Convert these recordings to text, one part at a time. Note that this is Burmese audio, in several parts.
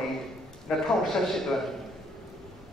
တဲ့တော်ဒီ2018အတွက်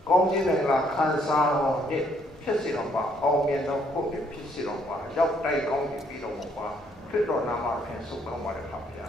ကောင်းခြင်းနဲ့လာခံစားတော့နေ့ဖြစ်စီတော့ပါအောင်မြင်တော့ဖို့ဖြစ်စီတော့ပါရောက်တိုက်ကောင်းပြီးပြီးတော့ပါခရစ်တော်နာမဖြင့်ဆုတောင်းပါတယ်ဖာဗျာ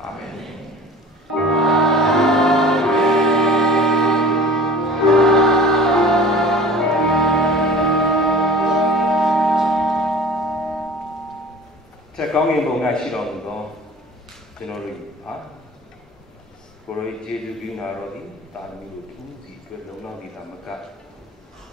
အာမင်ချက်ကောင်းကင်ဘုံကရှိတော်မူသောကျွန်တော်တို့ဟာ ကိုရောကျေးဇူးပြုနာတော်သည်တာသမီတို့ထူးစီအတွက်လုံလောက်နေတာမက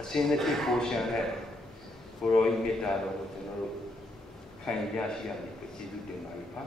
အစင်းတစ်ဖြစ်ပိုရှံတဲ့ကိုရောဤမေတ္တာတော်ကိုကျွန်တော်တို့ခံရရှိရမည်ကျေးဇူးတင်ပါ၏ပါ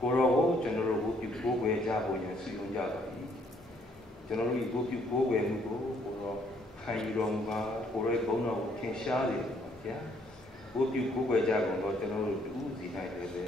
ကိုရောကိုကျွန်တော်တို့ဝုပြုကိုးကွယ်ကြဖို့ရန်ဆုယုံကြပါ၏ကျွန်တော်တို့ဤဝုပြုကိုးကွယ်မှုကိုကိုရောခံယူတော်မူပါကိုရောဘုန်းတော်ကိုထင်ရှားစေပါဗျာဘုပြုကိုယ်ွယ်ကြကုန်တော့ကျွန်တော်တို့တူစီနိုင်တယ်လေ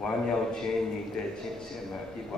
ဝမ်းမြောက်ခြင်းညီတဲ့ခြင်းအစင်မှပြည့်ဝ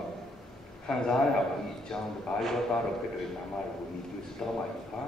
ခံစားရပါ၏အကြောင်းဘာရောသားတော်ဖြစ်တဲ့နာမတော်ကိုမြည်သူစတော်ပါ၏ပါ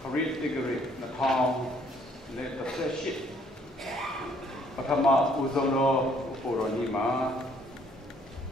ခရစ်တိဂရိနှထောင်လက်တစ်ဆက်ရှိပထမဦးဆုံးတော့ဘုရောနီမှာ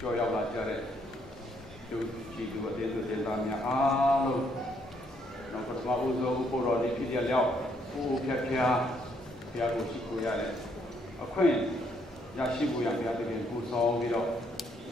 ကြောရောက်လာကြတဲ့သူကြည်သူအသေးသူတင်သားများအားလုံးနောက်ပထမဦးဆုံးဘုရောနီဖြစ်ရလျောက်ဦးဖြတ်ဖြားဘုရားကိုရှိခိုးရတဲ့အခွင့်ရရှိဖို့ရဘုရားတကယ်ပူဆောင်ပြီးတော့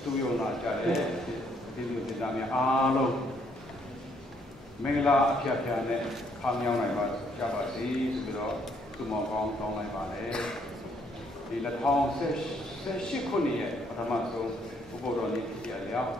သူယုံလာကြတဲ့အသေးသူတင်သားများအားလုံးမင်္ဂလာအဖျက်ဖျက်နဲ့ခါမြောင်းနိုင်ပါကြပါစေဆိုပြီးတော့သူမောကောင်းတောင်းလိုက်ပါလေဒီ2018ခုနှစ်ရဲ့ပထမဆုံးဘုဘောတော်နေ့ဖြစ်ရလျောက်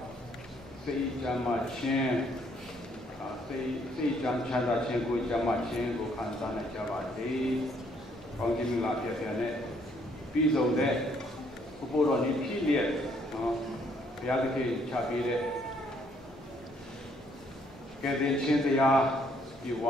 စိတ်ကြမ်းမှချင်းအာစိတ်စိတ်ကြမ်းချမ်းသာခြင်းကိုကြမ်းမှချင်းကိုခံစားနိုင်ကြပါစေကောင်းခြင်းမင်္ဂလာအဖျက်ဖျက်နဲ့ပြီးဆုံးတဲ့ဘုဘောတော်နေ့ဖြစ်လျက်နော် ဘုရားသခင်ချပေးတဲ့ကဲတဲ့ချင်းတရားဒီဝ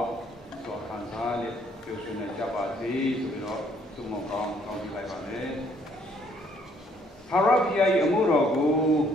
သောခံစားနဲ့ပြုရှင်နေကြပါစေဆိုပြီးတော့သူ့မောကောင်းကောင်းပြလိုက်ပါမယ်။ဟာရဖျား၏အမှုတော်ကို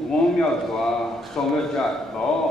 ဝန်းမြောက်စွာဆောင်ရွက်ကြတော့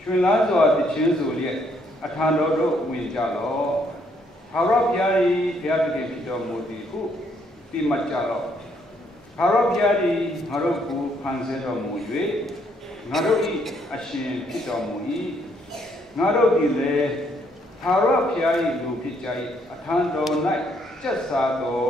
ရှင်လားစွာတခြင်းဆိုလျက်အထာတော်တို့ဝင်ကြတော့ဟာရဖျား၏ဘုရားသခင်ဖြစ်တော်မူသည်ဟုတိမှတ်ကြတော့ ဟာရဖျား၏ငါတို့ကိုဖန်ဆင်းတော်မူ၍ငါတို့၏အရှင်ဖြစ်တော်မူ၏ငါတို့သည်လည်းသာရဖျား၏လူဖြစ်ကြ၏အထံတော်၌ကျက်စားသော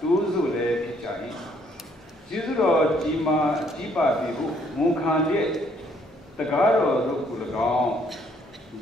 သူစုလည်းဖြစ်ကြ၏ကျေးဇူးတော်ကြီးမားကြီးပါပြီဟုဝန်ခံလျက်တကားတော်တို့ကို၎င်း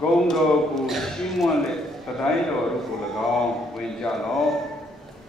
ဂုံတော်ကိုချီးမွမ်းလက်သတိုင်းတော်တို့ကို၎င်းဝင်ကြလော့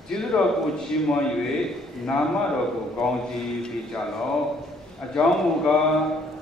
ကျေးဇူးတော်ကိုချီးမွမ်း၍နာမတော်ကိုကောင်းကြီးပေးကြလော့အကြောင်းမူကား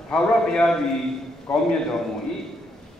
သာရဘုရားသည်ကောင်းမြတ်တော်မူ၏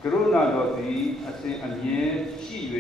ကရုဏာတော်သည်အစဉ်အမြဲရှိ၍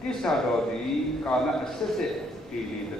တစ္ဆာတော်သည်ကာလအဆက်ဆက်တည်နေသတည်း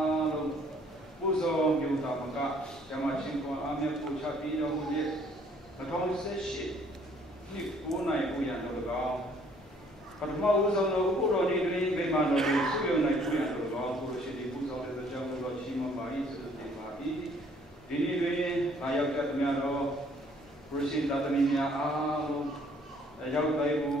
ရောက်တိုင်းကို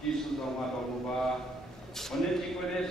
ကြည်စုတော်မှာတော်မူပါဘုန်းကြီးကိုလည်း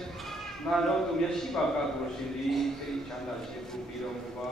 နာတော်သူမျက်ရှိပါကကိုရှင်သည်စိတ်ချမ်းသာခြင်းပူပြီးတော်မူပါ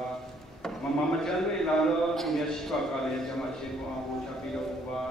မမမချမ်းတွေလာတော့သူများရှိပါကလည်းကျမချင်းကိုအောင်ဖို့ချပြီးတော့ပါ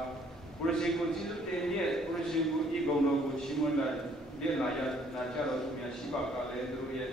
ဘုရားရှင်ကိုကြည့်တဲ့နေ့ဘုရားရှင်ကိုဤကုံတော်ကိုချီးမွမ်းလာလက်လာရလာကြတော့သူများရှိပါကလည်းသူရဲ့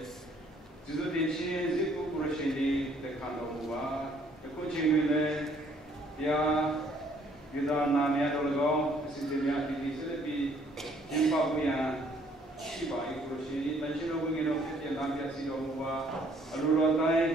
ကျေးဇူးတင်ခြင်းစိတ်ကိုဘုရားရှင်ဒီလက်ခံတော်မူပါအခုချိန်တွင်လည်းဘုရား ဒီသာနာမရတော်၎င်းအစီအစဉ်များဒီဒီဆက်လက်ပြီးကျင်းပဖို့ရန်ရှိပါ၏ဘုရားရှင်တန်ရှင်တော်ဝိငယ်တော်ဖြစ်ပြန်လာပြစီတော်မူပါအလိုတော်တိုင်း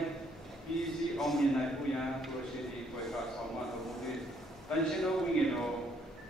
ပြည်စည်းအောင်မြင်နိုင်ဖို့ရန်ဘုရားရှင်ဒီကွယ်ကဆောင်မတော်မူ၍တန်ရှင်တော်ဝိငယ်တော်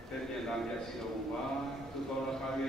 ဖြစ်ပြန်လာပြစီတော်မူပါသူတော်တော်ခါ၍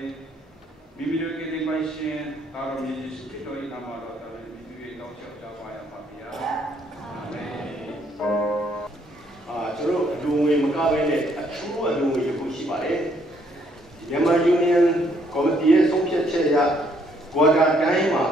မိမိတို့ကိလေသာရှင်သာရမီယေရှုခရစ်တော်၏နာမတော်တော်လည်းမိသူ၏တောင်းချကြပါရပါဗျာအာမင်အာ ကျွန်တော်အလူငွေမကဘဲနဲ့အထူးအလူငွေရဖို့ရှိပါတယ်မြန်မာယူနီယံကော်မတီရဲ့ဆုံးဖြတ်ချက်အရဂွာဒါတိုင်းမှာ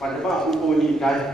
ပထမဥပနီတိုင်း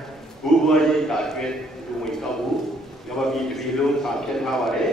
ဘူဘွားရိတ်တာအတွင်းအလူငွေကောက်ဖို့မြန်မာပြည်တစ်ပြည်လုံးစာဖြတ်ထားပါတယ်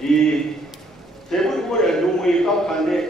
ဒီကျေဘုတ်ဘွားရဲ့အလူငွေကောက်ခံတဲ့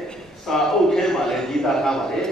စာအုပ်ထဲမှာလည်းရေးသားထားပါတယ်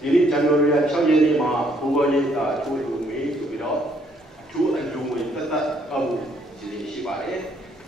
ဒီနေ့ဇန်နဝါရီ6ရက်နေ့မှာဘူဘွားရိတ်တာအထူးအလူငွေဆိုပြီးတော့အထူးအလူငွေသက်သက်ကောက်ဖို့စီစဉ်ရှိပါတယ်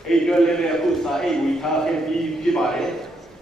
အဲ့ဒီလည်းလည်းအခုစာအိတ်ဝီထားခဲ့ပြီးဖြစ်ပါတယ်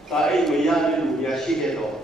စာအိတ်ဝေရတဲ့လူများရှိခဲ့တော့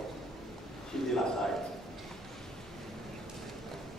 ရှိသေးလားစာအိတ်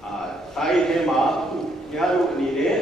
အာစာအိတ်ထဲမှာအခုညာတို့အနေနဲ့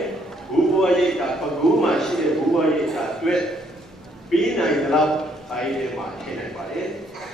ဘူဘဝရိတ်တာပကူးမှရှိတဲ့ဘူဘဝရိတ်တာအတွက်ပြီးနိုင်သလားစာအိတ်ထဲမှာထည့်နိုင်ပါတယ်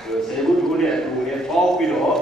ဒီစေဘူးဒုနဲ့အတူနဲ့ပေါင်းပြီးတော့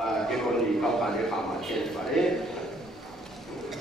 အာကေတော်လီကောက်ပါတဲ့အခါမှာထည့်နေပါတယ်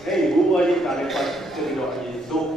အဲ့ဒီဘူဘဝရိတ်တာလည်းပတ်သက်တော့အရင်ဆုံး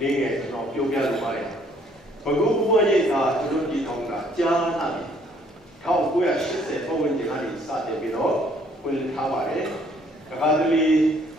နေငယ်ကျွန်တော်ပြောပြလိုပါတယ်။ဘဂုဘုရားရဲ့ကကျွန်တော်ဒီထောင်ကကြားနာပြီ။1980ပတ်ဝန်းကျင်ကနေစတင်ပြီးတော့ဝင်ထားပါတယ်။ကကာသလီ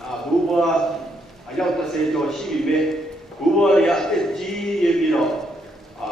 အဘူဘွားအယောက်30ကျော်ရှိပြီပဲ။ဘူဘွားရအသက်ကြီးရပြီးတော့အာ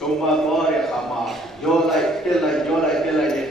သုံးပါသွားတဲ့အခါမှာရောလိုက်တက်လိုက်ရောလိုက်တက်လိုက်နဲ့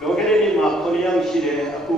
လောကရဲ့နေ့မှာ9ယောက်ရှိတယ်အခု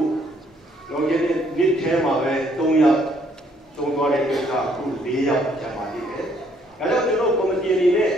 လောကရဲ့နေ့ထဲမှာပဲ3ယောက်သုံးသွားတဲ့ကိစ္စအခု၄ယောက်ကျန်ပါသေးတယ်။ဒါကြောင့်ကျွန်တော်ကော်မတီအနေနဲ့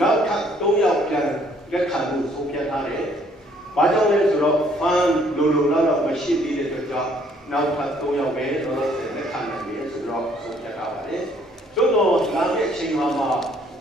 နောက်ထပ်၃ယောက်ပြန်လက်ခံမှုဆုံးဖြတ်ထားတယ်။ဘာကြောင့်လဲဆိုတော့ fund လိုလိုတော့တော့မရှိသေးတဲ့အတွက်ကြောင့်နောက်ထပ်၃ယောက်ပဲတော့လက်ခံနိုင်ပြီဆိုတော့ဆုံးဖြတ်ထားပါတယ်။သို့တော့လာမယ့်အချိန်မှာမှာ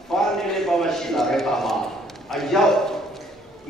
fund နဲ့ပါမရှိလာတဲ့အခါမှာအယောက်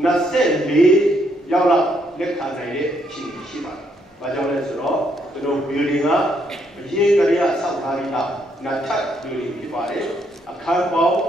24ယောက်လောက်လက်ခံနိုင်တဲ့အခြေအနေရှိပါတယ်။ဘာကြောင့်လဲဆိုတော့ကျွန်တော် building ကအရေးကလေးကဆောက်ထားပြီးသားနတ်ထပ် building ဖြစ်ပါတယ်။အခန်းပေါင်း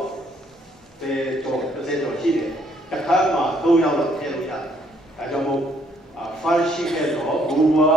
တဲ့တော့တစ်ကျော်ရှိတယ်။တစ်ခန်းမှာ3ယောက်လောက်ထည့်လို့ရတယ်။ဒါကြောင့်မို့ function ရဲ့တော့ဘူဝါ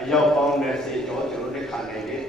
အယောက်ပေါင်း30ကျော်ကျွန်တော်လက်ခံနိုင်တဲ့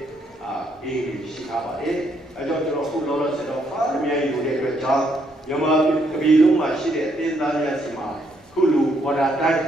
အာအေးရှိထားပါတယ်။အဲကြောင့်ကျွန်တော်ခုလောလောဆယ်တော့ဖားမြဲယူတဲ့အတွက်ကြောင့်မြန်မာပြည်လုံးမှာရှိတဲ့အသင်းသားများစီမှာခုလူဝါဒတိုင်း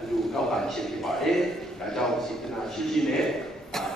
အလူကောက်ပါရှိဖြစ်ပါတယ်။ဒါကြောင့်စေတနာရှိရှိနဲ့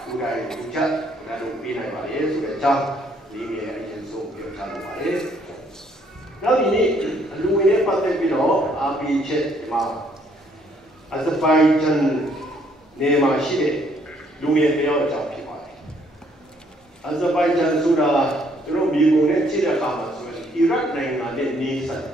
ကိုယ်တိုင်လူချက်ငါတို့ပေးနိုင်ပါလေဆိုတဲ့အ ကြောင်းလေးငယ်အရင်ဆုံးပြောထားလိုပါတယ်။နောက်ဒီနေ့အလူဝင်နဲ့ပတ်သက်ပြီးတော့အာပီချက်ဒီမှာအဇဘိုင်ဂျန်နေမှာရှိတဲ့လူငယ်တယောက်အကြောင်းဖြစ်ပါတယ်။အဇဘိုင်ဂျန်ဆိုတာသူတို့မြေပုံနဲ့ကြည့်တဲ့အခါမှာဆိုရင်အီရတ်နိုင်ငံနဲ့နေဆက်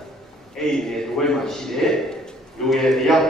အဲ့ဒီနေဝဲမှာရှိတဲ့လူငယ်တယောက်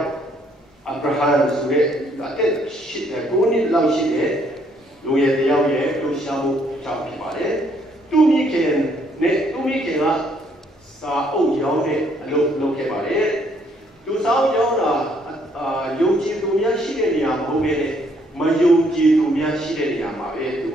အဗရာဟမ်ဆိုတဲ့အတက်ရှိတဲ့ကိုနှစ်လောက်ရှိတဲ့လူငယ်တယောက်ရဲ့လှူရှားမှု ကြောင့်ဖြစ်ပါတယ်။သူမိခင်နဲ့သူမိခင်ကစာအုပ်ရောင်းတဲ့အလုပ်လုပ်ခဲ့ပါတယ်။သူစာအုပ်ရောင်းတာအာယုံကြည်သူများရှိတဲ့နေရာမဟုတ်ဘဲနဲ့မယုံကြည်သူများရှိတဲ့နေရာမှာပဲသူ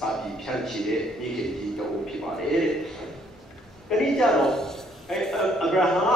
စာပြီးဖြန့်ချီတဲ့မိခင်ကြီးတော်ဖြစ်ပါတယ်။အဲဒီကြတော့အဲအဗရာဟမ်က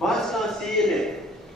ဘာသာစီးနဲ့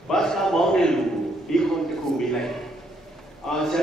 ဘာသာမောင်းတဲ့လူကိုဒီခွန်တခုမိလိုက်အာဆရာ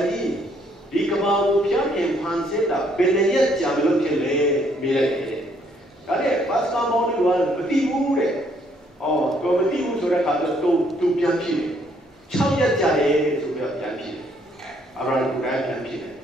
ကြီးဒီကမာကိုဖြန့်ပြန်ဖန်ဆင်းတာဘယ်နဲ့ရက်ကြာမလို့ဖြစ်လဲမိလိုက်တယ်။ဒါနဲ့ဘာသာမောင်းတဲ့လူကမတိဘူးတဲ့။အော်ကိုမတိဘူးဆိုတဲ့အခါတော့သူသူပြန်ဖြစ်တယ်။6ရက်ကြာတယ်ဆိုပြီးတော့ပြန်ဖြစ်တယ်။အဗရာဟမ်ကပြန်ဖြစ်တယ်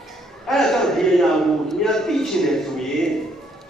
။အဲဒါကြောင့်ဒီအရာကိုသူများသိချင်တယ်ဆိုရင်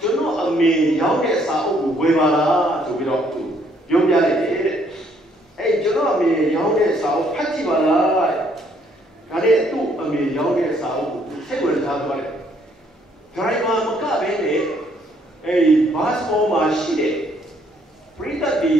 ကျွန်တော်အမေရောက်တဲ့စာအုပ်ကိုဝယ်ပါလားဆိုပြီးတော့သူပြောပြလိုက်တယ်တဲ့။အဲကျွန်တော်အမေရောက်တဲ့စာအုပ်ဖတ်ကြည့်ပါလား။ ဒါနဲ့သူ့အမေရောက်တဲ့စာအုပ်ကိုစိတ်ဝင်စားသွားတယ်။ဒရိုင်ဘာမကဘဲနဲ့အဲဒီဘတ်စ်ပေါ်မှာရှိတဲ့ပရိသတ်ဒီ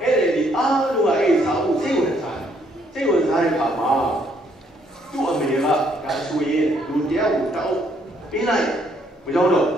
အဲ့ဒီအားလုံးကအဲ့ဒီစာအုပ်စိတ်ဝင်စားတယ်။စိတ်ဝင်စားတဲ့အခါမှာသူ့အမေတွေကဒါဆိုရင်လူတယောက်ကိုတောက်ပေးလိုက်ဘယ်ကြောင့်တော့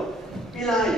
ပေးလိုက်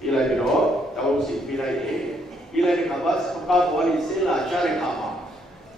ပေးလိုက်ပြီးတော့တောက်စီပေးလိုက်တယ်ပေးလိုက်တဲ့အခါမှာစကားပေါ်နေစင်လာချတဲ့အခါမှာ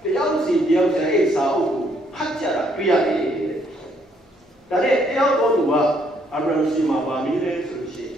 တယောက်စီတယောက်စီအဲ့စာအုပ်ကို ဖတ်ကြတာတွေ့ရတယ်ဒါနဲ့တယောက်တော့သူကအဗြဟံစီမှာပါမိတယ်ဆိုလို့ရှိရင်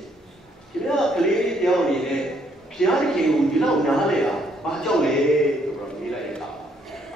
ဒီကကလေးတယောက်အနေနဲ့ဘုရားသခင်ကိုဒီလောက်နားလဲတာဘာကြောင့်လဲဆိုတော့မေးလိုက်တဲ့အခါ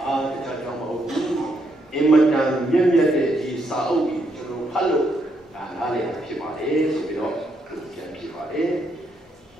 အာတခြားကြောင့်မဟုတ်ဘူးအင်မတန်မြင့်မြတ်တဲ့ဒီစာအုပ်ကိုကျွန်တော်ဖတ်လို့ဒါနားလဲတာဖြစ်ပါတယ်ဆိုပြီးတော့ပြန်ဖြစ်ပါတယ်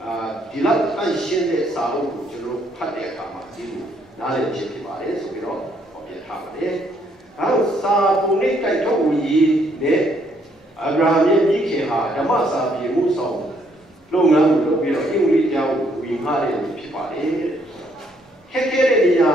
အာဒီလောက်အရှင်းတဲ့စာအုပ်ကိုကျွန်တော်ဖတ်တဲ့အခါမှာဒီလိုနားလည်ဖြစ်ဖြစ်ပါတယ်ဆိုပြီးတော့ဟောပြထားပါတယ်။ အဲတော့စာပုံနဲ့ကြိုက်ထုတ်ဝင်ရေးနဲ့အာဗြဟံရဲ့မိခင်ဟာဓမ္မစာပြေမှုဆောင်လုပ်ငန်းကိုလုပ်ပြီးတော့အင်္ဂလိပ်ကျောင်းကိုဝင်ထားတယ်ဖြစ်ပါတယ်။ခက်ခဲတဲ့နေရာ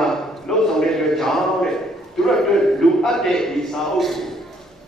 လုပ်ဆောင်တဲ့အတွက်ကြောင့်တဲ့သူတို့အတွက်လူအပ်တဲ့ဒီစာအုပ်ကို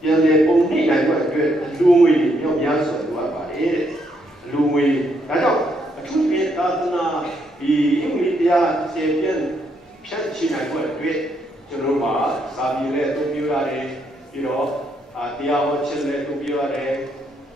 ပြန်လည်ပုံနှိမ့်နိုင်ဖို့အတွက်လူငွေမြောက်များစွာလိုအပ်ပါတယ်တဲ့။လူငွေဒါကြောင့်အထူးသဖြင့်သာသနာဒီအင်္ဂလိပ်တရားစေပြန်ဖြတ်ချနိုင်ဖို့အတွက် ကျွန်တော်မှာစာပြေလည်းအသုံးပြုရတယ်ပြီးတော့အာတရားဟောချက်လည်းအသုံးပြုရတယ်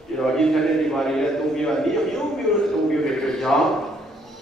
ပြီးတော့ internet တွေပါလည်းအသုံးပြုရတယ်ဒီအမျိုးမျိုးအသုံးပြုတဲ့အတွက်ကြောင့်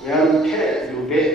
ငါတို့ထက်လူတဲ့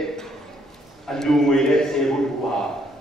အလူငွေနဲ့စေဖို့ကူဟာ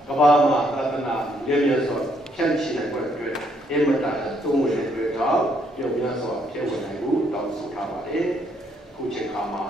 ကဘာမှာသာသနာလည်းမြတ်စွာဖြန့်ချနိုင်ဖို့အတွက်အမတန်သုံးဝင်တဲ့အတွက်ကြောင့်ပြုံးများစွာပြည့်ဝင်နိုင်ဖို့တောင်းဆိုထားပါတယ်ခုချိန်ခါမှာ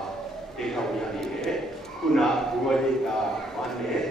တေခေါရနေတယ်ခုနဘုရားကြီးကဝမ်းနဲ့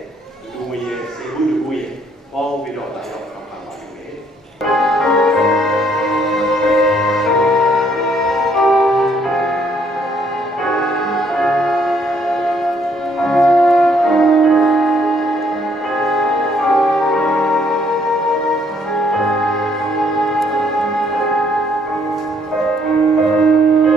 လူငွေရဲ့စေဖို့တူရဲ့ပေါင်းပြီးတော့လာရောက်ခံပါပါလိမ့်မယ်ယ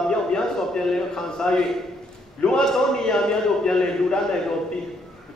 မလာမြောက်များစွာပြန်လည်ခံစား၍လူအပ်သောနေရာများသို့ပြန်လည်လူရနိုင်သောပြီး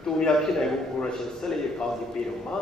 တူများဖြစ်နိုင်ဖို့ကိုရရှင်ဆက်လက်ရကောင်းကြီးပေးတော်မှာ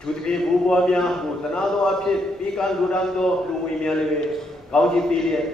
ဒုတိယဘူဘွားများကိုတနာသောအဖြစ်ပြီးကံလူရန်သောလူဝင်များလည်းကောင်းကြီးပေးလျက်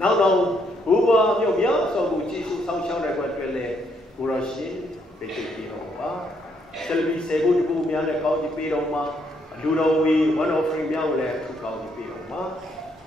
နောက်တော့ဘူဘွားမြို့များစွာကိုကြည့်ရှုဆောင်ရှောက်နိုင်ဖို့အတွက်လည်းကိုရရှင်ပေးပေးတော်ပါဆက်လက်ပြီးစေဖို့တကူများလည်းကောင်းကြီးပေးတော်မှာလူတော်ဝီ one offering များကိုလည်းထူကောင်းကြီးပေးတော်မှာ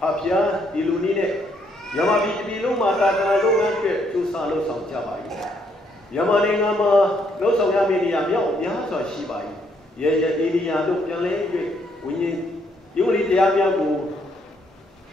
အဖျားဒီလူနည်းနဲ့ မြန်မာပြည်တစ်ပြည်လုံးမှာတာတာလုပ်ငန်းအတွက်ကျူစာလုပ်ဆောင်ကြပါ၏မြန်မာနိုင်ငံမှာလုပ်ဆောင်ရမယ့်နေရာမြောက်များစွာရှိပါ၏ရဲရဲအိန္ဒိယတို့ပြန်လဲ၍ဝိညာဉ်ယုံလီတရားများကို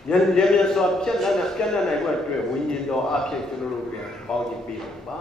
ဉာဏ်ဉာဏ်များစွာဖြတ်လက်နဲ့ဖြတ်လက်နိုင်ဖို့အတွက်ဝိညာဉ်တော်အဖြစ်ကျွန်တော်တို့ပြန်ပေါင်းခြင်းပေးပါ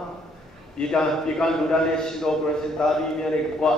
ဒီကံဒီကံလူဒါနဲ့ရှိတော်ပရစင်တာဒီများနဲ့ကွာ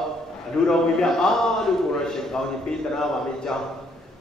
အလူတော်ဝင်များအားလုံးကိုရရှင်ကောင်းခြင်းပေးတနာပါမယ်ကြောင်း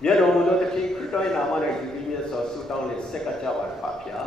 မြတ်တော်မူသောသခင်ခရစ်တော်၏နာမ၌ဒီဒီမြတ်စွာဆုတောင်းနဲ့ဆက်ကကြပါပါဗျာ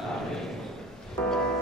အာမင်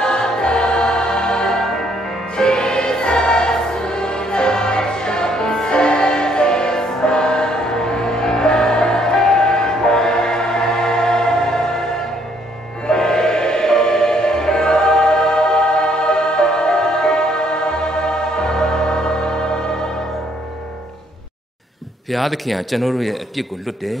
ဘုရားသခင်ကကျွန်တော်တို့ရဲ့အပြစ်ကိုလွတ်တယ်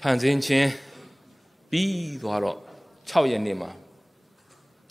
ဖန်ဆင်းခြင်းပြီးသွားတော့6ရက်နေ့မှာ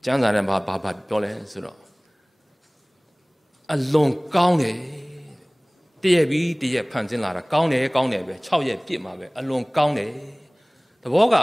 ကျမ်းစာထဲမှာဘာဘာပြောလဲဆိုတော့အလွန်ကောင်းတယ်တရက်ပြီးတရက်ဖန်ဆင်းလာတာကောင်းတယ်ကောင်းတယ်ပဲ6ရက်ပြည့်မှာပဲအလွန်ကောင်းတယ်တဘောက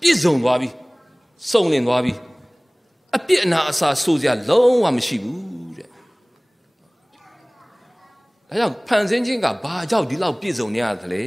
ပြည့်စုံသွားပြီစုံလင်သွားပြီအပြစ်အနာအစာဆိုစရာလုံးဝမရှိဘူးတဲ့ ဒါကြောင့်ဖန်ဆင်းခြင်းကဘာကြောင့်ဒီလောက်ပြည့်စုံနေရသလဲ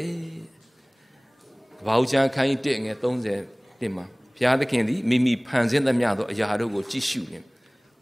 ကဘာဦးချမ်းခိုင်းတဲ့ငယ်30တင်မှာဘုရားသခင်သည်မိမိဖန်ဆင်းသမျှသောအရာတို့ကိုကြည့်ရှုနေ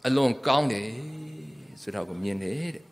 အလွန်ကောင်းတယ်ဆိုတော့ကိုမြင်တယ်တဲ့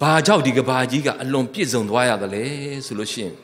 ဘာကြောင့်ဒီကဘာကြီးကအလွန်ပြည့်စုံသွားရသလဲဆိုလို့ရှိရင်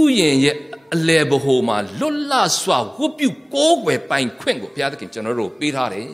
ဥယျင်ရဲ့အလေဘဟိုမှာလွတ်လပ်စွာဝတ်ပြုကိုးကွယ်ပိုင်ခွင့်ကိုဘုရားသခင်ကျွန်တော်တို့ပေးထားတယ်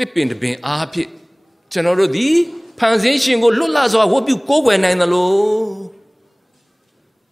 တစ်ပင်တပင်အားဖြင့်ကျွန်တော်တို့ဒီဖန်ဆင်းရှင်ကိုလွတ်လပ်စွာဝတ်ပြုကိုးကွယ်နိုင်သလို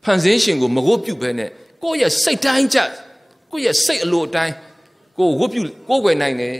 ဖန်ဆင်းရှင်ကိုမဝတ်ပြုဘဲနဲ့ကိုယ့်ရဲ့စိတ်တိုင်းကြကိုယ့်ရဲ့စိတ်အလိုအတိုင်းကိုဝတ်ပြုကိုးကွယ်နိုင်တယ်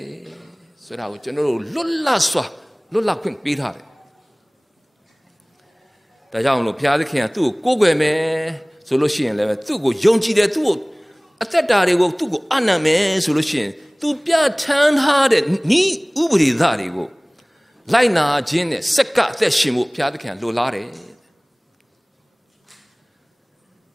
ဆိုတာကိုကျွန်တော်တို့လွတ်လပ်စွာလွတ်လပ်ခွင့်ပေးထားတယ်ဒါကြောင့်လို့ဘုရားသခင်ကသူ့ကိုကိုးကွယ်မယ်ဆိုလို့ရှိရင်လည်းသူ့ကိုယုံကြည်တယ်သူ့ကိုအသက်တာတွေကိုသူ့ကိုအနံ့မယ်ဆိုလို့ရှိရင် သူပြဋ္ဌာန်းထားတဲ့ဤဥပဒေသားတွေကိုလိုက်နာခြင်းနဲ့စက်ကအသက်ရှင်ဖို့ဘုရားသခင်လိုလားတယ်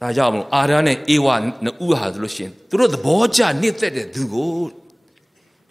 ဒါကြောင့်မလို့အာရနဲ့အေဝနှစ်ဦးဟာဆိုလို့ရှိရင်သူတို့သဘောကျနှစ်သက်တဲ့သူကို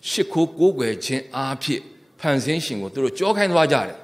ရှ िख ိုးကိုးကွယ်ခြင်းအားဖြင့်ဖန်ဆင်းရှင်ကိုသူတို့ကြောခိုင်းသွားကြတယ်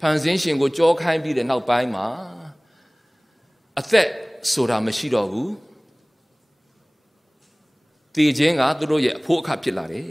ဖန်ဆင်းရှင်ကိုကြောခိုင်းပြီးတဲ့နောက်ပိုင်းမှာအသက်ဆိုတာမရှိတော့ဘူး တည်ခြင်းကသူတို့ရဲ့အဖို့အခဖြစ်လာတယ်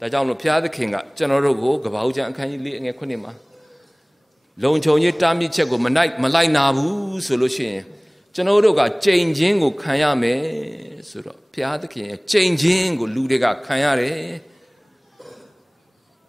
ဒါကြောင့်လို့ဘုရားသခင်ကကျွန်တော်တို့ကိုကဘာဦးကျမ်းအခန်းကြီး၄အငယ်9မှာလုံခြုံရေးတားမြစ်ချက်ကိုမနိုင်မလိုက်နာဘူးဆိုလို့ရှိရင်ကျွန်တော်တို့ကကြိမ်ချင်းကိုခံရမယ်ဆိုတော့ဘုရားသခင်ရဲ့ကြိမ်ချင်းကိုလူတွေကခံရတယ်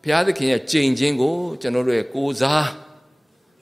ဘုရားသခင်ရဲ့ကြိမ်ချင်းကိုကျွန်တော်တို့ရဲ့ကိုးစား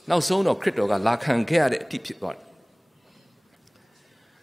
နောက်ဆုံးတော့ခရစ်တော်ကလာခံခဲ့ရတဲ့အထိဖြစ်သွားတယ်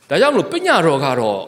ဒါကြောင့်မလို့ပညာတော်ကတော့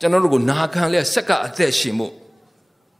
ကျွန်တော်တို့ကိုနာခံလဲစက်ကအသက်ရှင်မှု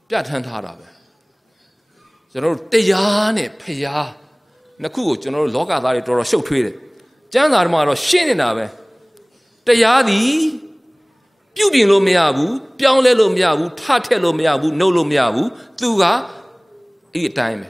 ပြဋ္ဌာန်းထားတာပဲကျွန်တော်တို့တရားနဲ့ဖျားနှစ်ခုကိုကျွန်တော်တို့လောကသားတွေတော်တော်ရှုပ်ထွေးတယ်ကျမ်းစာထဲမှာတော့ရှင်းနေတာပဲတရားသည်ပြုပြင်လို့မရဘူးပြောင်းလဲလို့မရဘူးထထက်လို့မရဘူးနှုတ်လို့မရဘူးသူကအဲ့ဒီအတိုင်းပဲ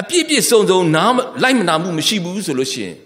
အပြည့်ပြည့်စုံစုံနားလိုက်မနာမှုမရှိဘူးဆိုလို့ရှိရင်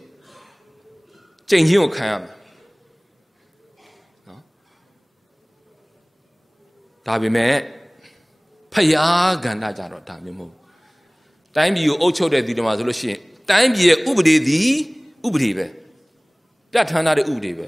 ကြိမ်ချင်းကိုခံရမယ်နော်ဒါပေမဲ့ဖယားကန္တာကြတော့ဒါမျိုးမဟုတ်တိုင်းပြည်ကိုအုပ်ချုပ်တဲ့သူတွေမှာဆိုလို့ရှိရင်တိုင်းပြည်ရဲ့ဥပဒေသည်ဥပဒေပဲပြဋ္ဌာန်းထားတဲ့ဥပဒေပဲ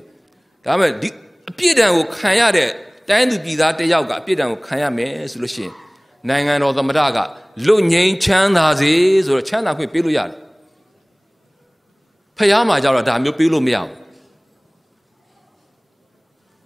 ဒါပေမဲ့ဒီအပြစ်ဒဏ်ကိုခံရတဲ့တိုင်းသူပြည်သားတယောက်ကအပြစ်ဒဏ်ကိုခံရမယ်ဆိုလို့ရှိရင်နိုင်ငံတော်သမ္မတကလွတ်ငြိမ်းချမ်းသာစေဆိုတော့ချမ်းသာခွင့်ပေးလို့ရတယ် ဖះမှာကြတော့ဒါမျိုးပေးလို့မရဘူး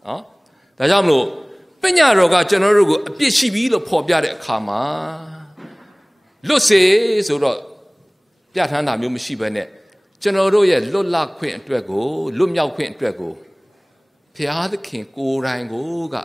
နော်ဒါကြောင့်မလို့ပညာတော်ကကျွန်တော်တို့ကိုအပြစ်ရှိပြီလို့ဖော်ပြတဲ့အခါမှာလွတ်စေဆိုတော့ပြဋ္ဌာန်းတာမျိုးမရှိဘဲနဲ့ကျွန်တော်တို့ရဲ့လွတ်လပ်ခွင့်အတွက်ကိုလွတ်မြောက်ခွင့်အတွက်ကိုဘုရားသခင်ကိုယ်တိုင်ကိုက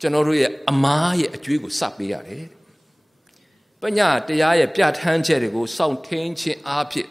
ကျွန်တော်တို့ရဲ့အမားရဲ့အကျွေးကိုစပေးရတယ်။ပညာတရားရဲ့ပြဋ္ဌာန်းချက်တွေကိုစောင့်ထင်းခြင်းအားဖြင့်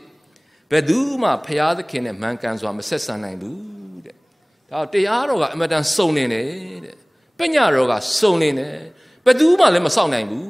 ဘယ်သူမှဘုရားသခင်နဲ့မှန်ကန်စွာမဆက်ဆံနိုင်ဘူးတဲ့။ဒါတရားတော်ကအမတန်စုံနေတယ်တဲ့။ပညာတော်ကစုံနေတယ်။ဘယ်သူမှလည်းမစောင့်နိုင်ဘူး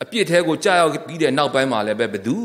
။အပြစ်ထဲကိုကြာရောက်ပြီးတဲ့နောက်ပိုင်းမှာလည်းပဲဘယ်သူ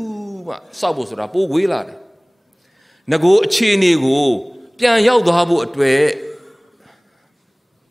မှစောက်ဖို့ဆိုတာပိုးဝေးလာတယ်။ငကိုအခြေအနေကိုပြန်ရောက်သွားဖို့အတွက်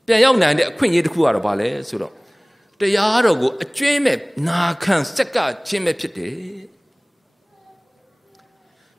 ပြန်ရောက်နိုင်တဲ့အခွင့်အရေးတစ်ခုကတော့ဘာလဲဆိုတော့ တရားတော်ကိုအကျွင်းမဲ့နာခံစက်ကချင်းပဲဖြစ်တယ်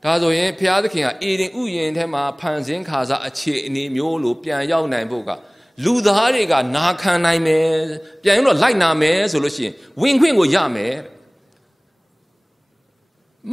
ဒါဆိုရင်ဘုရားသခင်ကအေရင်ဥယျင်ထဲမှာဖန်ဆင်းခါစားအခြေအနေမျိုးလို့ပြန်ရောက်နိုင်ဖို့ကလူသားတွေကနာခံနိုင်မယ်ပြန်ရင်တော့လိုက်နာမယ်ဆိုလို့ရှိရင်ဝင်ခွင့်ကိုရမယ်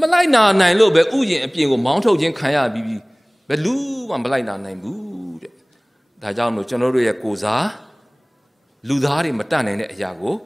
မလိုက်နာနိုင်လို့ပဲဥယျင်အပြင်ကိုမောင်းထုတ်ခြင်းခံရပြီးဘယ်လူမှမလိုက်နာနိုင်ဘူးတဲ့ဒါကြောင့်လို့ကျွန်တော်တို့ရဲ့ကိုစား လူသားတွေမတတ်နိုင်တဲ့အရာကို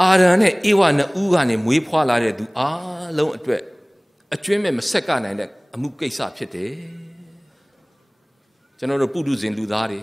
အာရန်နဲ့အေဝနှစ်ဦးကနေမွေးဖွားလာတဲ့သူအားလုံးအတွက်အကျွင်းမဲ့မဆက်ကနိုင်တဲ့အမှုကိစ္စဖြစ်တယ်ကျွန်တော်တို့ပုထုဇဉ်လူသားတွေ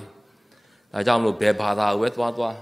ဒါကြောင့်မလို့ဘယ်ဘာသာဝဲသွားသွား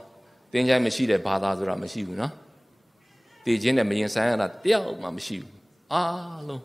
တင်းချိုင်းမရှိတဲ့ဘာသာဆိုတာမရှိဘူးနော်တည်ခြင်းနဲ့မရင်ဆိုင်ရတာတယောက်မှမရှိဘူးအားလုံး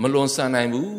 မလွန်ဆန်နိုင်ဘူး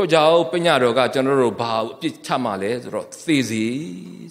ထို့ကြောင့်ပညာတော်ကကျွန်တော်တို့ဘာအပြစ်ချမှလဲဆိုတော့သေစီ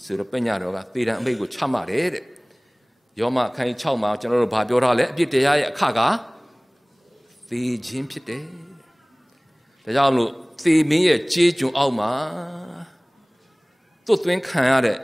ဆိုတော့ပညာတော်ကသေတံအမိတ်ကိုချမှတယ်တဲ့ယောမခိုင်း6မှာကျွန်တော်တို့ဘာပြောထားလဲအပြစ်တရားရဲ့အခကသေခြင်းဖြစ်တယ်ဒါကြောင့်မလို့သေမင်းရဲ့ကြေးကျွန်အောက်မှာသွတ်သွင်းခံရတဲ့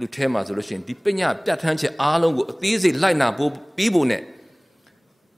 လူထဲမှာဆိုလို့ရှိရင်ဒီပညာပြတ်ထန်းချက်အားလုံးကိုအသေးစိတ်လိုက်နာဖို့ပြီးဖို့ ਨੇ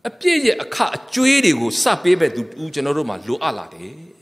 အပြည့်ရဲ့အခအကျွေးတွေကိုစပေးပဲသူတူကျွန်တော်တို့မှာလိုအပ်လာတယ်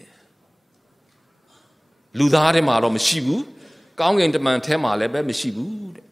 လူသားထဲမှာတော့မရှိဘူးကောင်းကင်တမန်ထဲမှာလည်းပဲမရှိဘူးတဲ့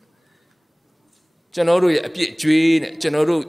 ကျွန်တော်တို့ရဲ့အပြည့်အကျွေးနဲ့ကျွန်တော်တို့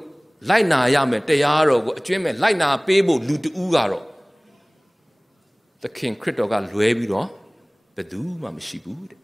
လိုက်နာရမယ်တရားတော်ကိုအကျွေးမဲ့လိုက်နာပေးဖို့လူတူကတော့သခင်ခရစ်တော်ကလွဲပြီးတော့ဘယ်သူမှမရှိဘူးတဲ့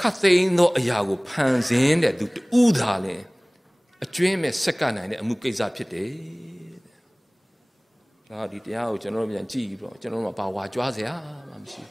ခတ်သိမ်းသောအရာကိုဖန်ဆင်းတဲ့သူတူသာလင်အကျွင်းမဲ့ဆက်ကနိုင်တဲ့အမှုကိစ္စဖြစ်တယ်။ ဒါဒီတရားကိုကျွန်တော်တို့ပြန်ကြည့်ပြီးတော့ကျွန်တော်တို့မှာဘာဝါကြွားစရာမှမရှိဘူး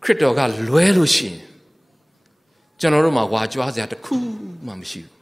။ခရစ်တော်ကလွဲလို့ရှိရင်ကျွန်တော်တို့မှာဝါကြွားစရာတစ်ခုမှမရှိဘူး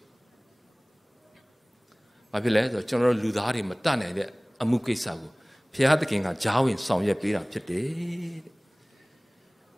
။ဘာဖြစ်လဲဆိုတော့ကျွန်တော်တို့လူသားတွေမတတ်နိုင်တဲ့အမှုကိစ္စကိုဘုရားသခင်ကဂျားဝင်ဆောင်ရွက်ပေးတာဖြစ်တယ်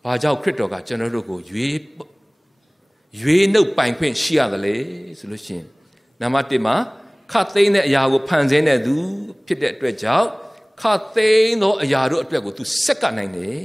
။ဘာကြောင့်ခရစ်တော်ကကျွန်တော်တို့ကိုရွေးရွေးနှုတ်ပိုင်ခွင့်ရှိရတယ်လေဆိုလို့ရှိရင်နံပါတ်1မှာ ခတ်သိမ်းတဲ့အရာကိုဖန်ဆင်းတဲ့သူဖြစ်တဲ့အတွက်ကြောင့်ခတ်သိမ်းသောအရာတို့အတွက်ကို तू ဆက်ကနိုင်တယ်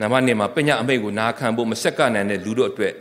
နံပါတ်2မှာပညာအမိတ်ကိုနာခံဖို့မဆက်ကနိုင်တဲ့လူတို့အတွက်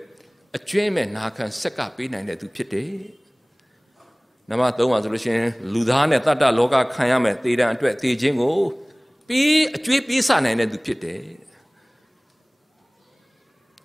အကျွင်းမဲ့နာခံဆက်ကပေးနိုင်တဲ့သူဖြစ်တယ်နံပါတ်3မှာဆိုလို့ရှိရင်လူသားနဲ့တတ္တလောကခံရမယ်သေတံအတွက်သေခြင်းကိုပြီးအကျွေးပေးစနိုင်တဲ့သူဖြစ်တယ်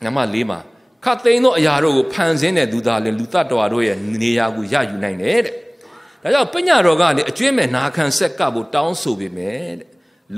နံပါတ်၄မှာ ခတ်သိမ်းသောအရာတို့ကိုဖန်ဆင်းတဲ့သူသားလည်းလူတ attva တို့ရဲ့နေရာကိုရယူနိုင်တယ်တဲ့။ဒါကြောင့်ပညာတော်ကနေအကျွင့်မဲ့နာခံဆက်ကပ်ဖို့တောင်းဆိုပေမဲ့တဲ့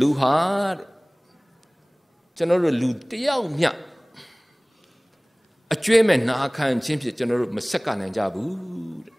လူဟာတဲ့ကျွန်တော်တို့လူတယောက်မျှအကျွင့်မဲ့နာခံခြင်းဖြစ်ကျွန်တော်တို့မဆက်ကနိုင်ကြဘူးတဲ့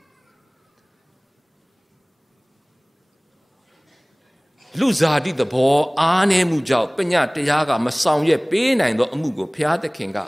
လူဇာတိသဘောအားနည်းမှုကြောင့်ပညာတရားကမဆောင်ရွက်ပေးနိုင်သောအမှုကိုဘုရားသခင်က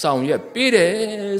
ဆောင်ရွက်ပေးတယ်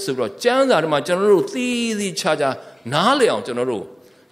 ဆိုတော့ကျမ်းစာထဲမှာကျွန်တော်တို့သီးသီးခြားခြားနားလည်အောင်ကျွန်တော်တို့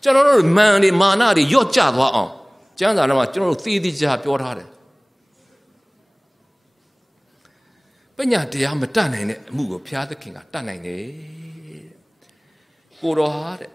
ကျွန်တော်တို့မန်တွေမာနတွေရော့ကျသွားအောင်ကျမ်းစာထဲမှာကျွန်တော်တို့သီးသီးခြားပြောထားတယ်ပညာတရားမတတ်နိုင်တဲ့အမှုကိုဘုရားသခင်ကတတ်နိုင်တယ်ကိုတော်ဟာတဲ့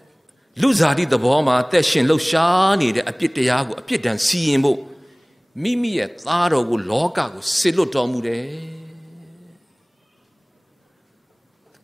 လူဇာတိသဘောမှာအသက်ရှင်လှုပ်ရှားနေတဲ့အပြစ်တရားကိုအပြစ်ဒဏ်စီရင်ဖို့မိမိရဲ့သားတော်ကိုလောကကိုဆစ်လွတ်တော်မူတယ်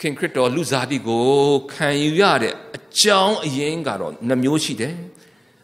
ခင်ခရစ်တော်လူဇာတိကိုခံယူရတဲ့အကြောင်းအရင်းကတော့နှမျိုးရှိတယ်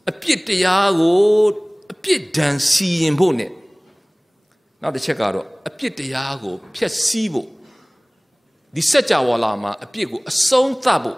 အပြစ်တရားကိုအပြစ်ဒဏ်စီရင်ဖို့ ਨੇ နောက်တစ်ချက်ကတော့အပြစ်တရားကိုဖျက်ဆီးဖို့ဒီစัจ java လာမှာအပြစ်ကိုအဆုံးသတ်ဖို့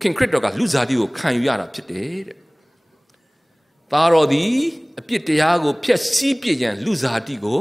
ခင်ခရစ်တော်ကလူစားတိကိုခံယူရတာဖြစ်တယ်တဲ့။သားတော်သည်အပြစ်တရားကိုဖျက်ဆီးပြစ်ရန်လူစားတိကို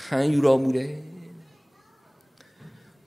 ခံယူတော်မူတယ်။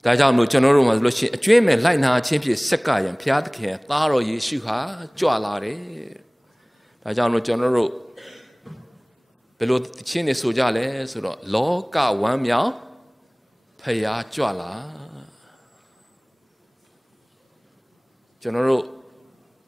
ဒါကြောင့်မလို့ကျွန်တော်တို့မှာဆိုလို့ရှိရင်အကျွင်းမဲ့လိုက်နာခြင်းဖြစ်ဆက်ကရန်ဘုရားသခင်သားတော်ယေရှုဟာကြွလာတယ်။ဒါကြောင့်မလို့ကျွန်တော်တို့ဘယ်လိုချင်းနေဆိုကြလဲဆိုတော့လောကဝမ်းမြောက်ဖရာကြွလာကျွန်တော်တို့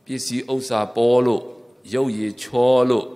ပစ္စည်းဥစ္စာပေါ်လို့ရုပ်ရည်ချောလို့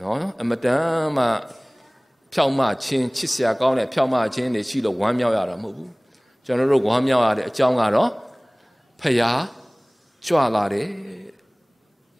နော်အမတန်မှဖြောက်မချင်းချစ်စရာကောင်းတဲ့ဖြောက်မချင်းတွေရှိလို့ဝမ်းမြောက်ရတာမဟုတ်ဘူး ကျွန်တော်တို့ဝမ်းမြောက်ရတဲ့အကြောင်းကတော့ဖယားကြွလာတယ်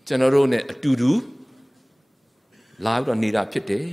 ကျွန်တော်တို့ ਨੇ အတူတူလာပြီးတော့နေတာဖြစ်တယ်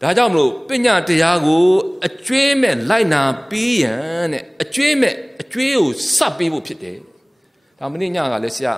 တဲ့ဒါကြောင့်မလို့ပညာတရားကိုအကျွေးမဲ့လိုက်နာပြီးရန်တဲ့အကျွေးမဲ့အကျွေးကိုစပ်ပေးဖို့ဖြစ်တယ်ဒါမနေ့ညကလည်းဆရာ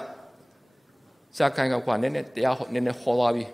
ဆရာခိုင်ကကွာနည်းနည်းတရားနည်းနည်းဟောသွားပြီ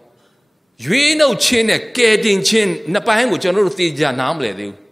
ရွေးနှုတ်ချင်းနဲ့ကဲတင်ချင်းနှစ်ပိုင်းကိုကျွန်တော်တို့သိကြနားမလဲသေးဘူး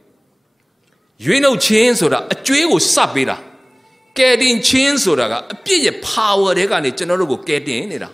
ရွေးနှုတ်ချင်းဆိုတာအကျွေးကိုစပ်ပေးတာကဲတင်ချင်းဆိုတာကအပြစ်ရဲ့ power တွေကနေကျွန်တော်တို့ကိုကဲတင်နေတာ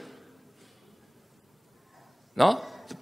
နော်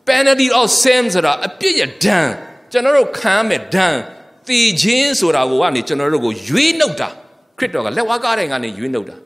penalty of sin ဆိုတာအပြစ်ရဲ့ဒဏ်ကျွန်တော်တို့ခံရမယ်ဒဏ်တည်ခြင်းဆိုတာကိုကနေကျွန်တော်တို့ကိုရွေးနှုတ်တာခရစ်တော်ကလက်ဝါးကားတဲ့ကနေရွေးနှုတ်တာ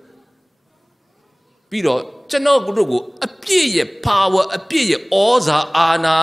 ပြီးတော့ကျွန်တော်တို့ကိုအပြည့်ရဲ့ power အပြည့်ရဲ့ဩဇာအာဏာ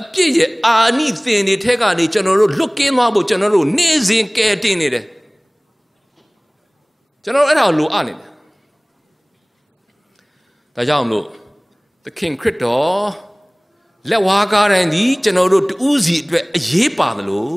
အပြည့်ရဲ့အာနိသင်တွေထက်ကနေကျွန်တော်တို့လွတ်ကင်းသွားဖို့ကျွန်တော်တို့နေ့စဉ်ကဲတင်နေတယ်ကျွန်တော်အဲ့ဒါကိုလိုအပ်နေတယ်ဒါကြောင့်မလို့သခင်ခရစ်တော်လက်ဝါးကားတိုင်းဒီကျွန်တော်တို့တူးစီအတွက်အရေးပါသလို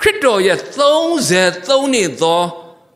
ခရစ်တော်ရဲ့33နှစ်သော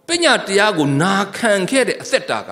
ပညာတရားကိုနာခံခဲ့တဲ့အသက်တာက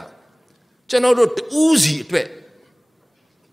ကျွန်တော်တို့တူးစီအတွက်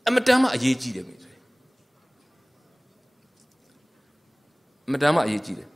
အမတမ်းမှအရေးကြီးတယ် မိတ်ဆွေအမတမ်းမှအရေးကြီးတယ်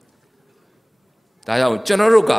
ဒါကြောင့်ကျွန်တော်တို့က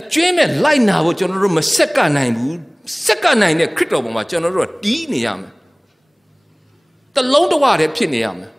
အကျွင်းမဲ့လိုက်နာဖို့ကျွန်တော်တို့မဆက်ကနိုင်ဘူးဆက်ကနိုင်တဲ့ခရစ်တော်ပေါ်မှာကျွန်တော်တို့ကတီးနေရမယ်တလုံးတဝတည်းဖြစ်နေရမယ်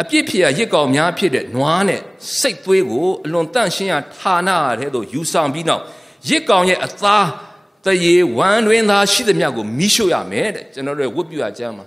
အပြစ်ဖြစ်ရရစ်ကောင်များဖြစ်တဲ့နွားနဲ့စိတ်သွေးကိုအလွန်တန့်ရှင်းရဌာနရတဲ့သို့ယူဆောင်ပြီးနောက်ရစ်ကောင်ရဲ့အသားတရေဝမ်းတွင်သာရှိသမျှကိုမိရှို့ရမယ်တဲ့ကျွန်တော်တို့ဝတ်ပြုရကြမ်းမှာ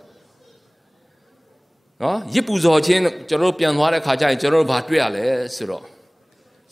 နော်ရစ်ပူဇော်ခြင်းကျွန်တော်တို့ပြန်သွားတဲ့ခါကျရင်ကျွန်တော်တို့ဘာတွေ့ရလဲဆိုတော့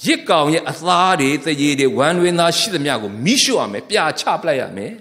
ရစ်ကောင်ရဲ့အသားတွေတရေတွေဝမ်းတွင်သာရှိသမျှကိုမိရှို့ရမယ်ပြာချပလိုက်ရမယ်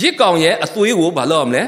ရစ်ကောင်ရဲ့အသွေးကိုဘာလုပ်ရမလဲ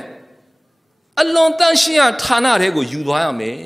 အလွန်တန့်ရှင်းရဌာနတွေကိုယူသွားရမယ်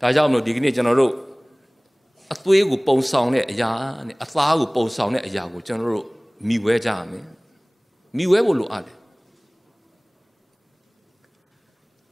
ဒါကြောင့်မလို့ဒီကနေ့ကျွန်တော်တို့အသွေးကိုပုံဆောင်တဲ့အရာနဲ့အသားကိုပုံဆောင်တဲ့အရာကိုကျွန်တော်တို့မိဝဲကြရမယ်မိဝဲဖို့လိုအပ်တယ်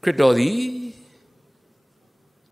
ခရစ်တော်သည်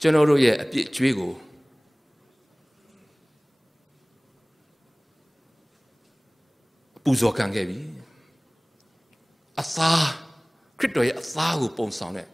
ကျွန်တော်တို့ရဲ့အပြစ်ကြွေးကိုပူဇော်ခံခဲ့ပြီအသားခရစ်တော်ရဲ့အသားကိုပုံဆောင်တဲ့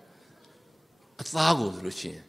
အသားကိုဆိုလို့ရှိရင်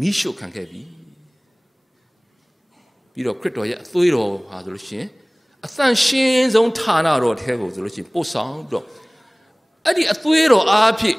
မိရှုခံခဲ့ပြီပြီးတော့ခရစ်တော်ရဲ့အသွေးတော်ဟာဆိုလို့ရှိရင်အသန့်ရှင်းဆုံးဌာနတော်ထဲကိုဆိုလို့ရှိရင်ပို့ဆောင်ပြီးတော့အဲ့ဒီအသွေးတော်အားဖြင့်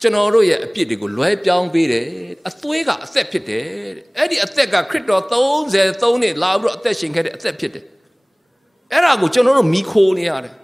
ကျွန်တော်တို့ရဲ့အပြစ်တွေကိုလွဲပြောင်းပေးတယ်အသွေးကအသက်ဖြစ်တယ်အဲ့ဒီအသက်ကခရစ်တော်33နှစ်လာပြီးတော့အသက်ရှင်ခဲ့တဲ့အသက်ဖြစ်တယ်အဲ့ဒါကိုကျွန်တော်တို့မိခိုးနေရတယ်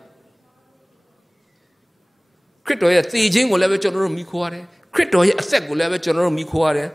ခရစ်တော်ရဲ့သေခြင်းကိုလည်းပဲကျွန်တော်တို့မိခိုးရတယ်ခရစ်တော်ရဲ့အသက်ကိုလည်းပဲကျွန်တော်တို့မိခိုးရတယ်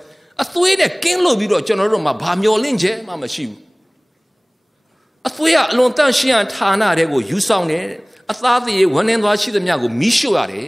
အသွေးနဲ့ကင်းလို့ပြီးတော့ကျွန်တော်တို့မှာဘာမျောလင့်ချက်မှမရှိဘူးအသွေးကအလွန်တန့်ရှင်းဌာနတွေကိုယူဆောင်တယ်အသားသေးဝန်းနေသွားရှိသမျှကိုမိရှို့ရတယ်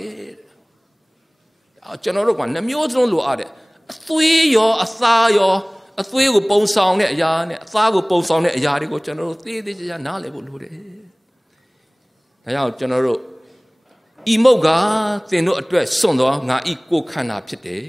ကျွန်တော်တို့ကနှမျိုးစလုံးလိုအပ်တယ်အသွေးရောအသားရောအသွေးကိုပုံဆောင်တဲ့အရာနဲ့အသားကိုပုံဆောင်တဲ့အရာတွေကိုကျွန်တော်တို့သေးသေးချာချာနားလည်ဖို့လိုတယ်ဒါကြောင့်ကျွန်တော်တို့ဤမုတ်ကသင်တို့အတွက်စွန့်သောငါဤကိုခန္ဓာဖြစ်တယ်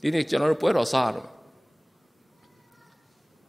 ဒီနေ့ကျွန်တော်တို့ပွဲတော်စားရတော့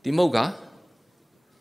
ဒီမုတ်က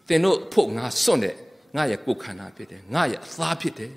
သင်တို့ဖို့ငါစွန့်တဲ့ငါရဲ့ကိုခန္ဓာဖြစ်တယ်ငါရဲ့အသားဖြစ်တယ်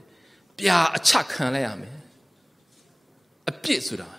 ပြာအချက်ခံလိုက်ရမယ် အပြစ်ဆိုတာ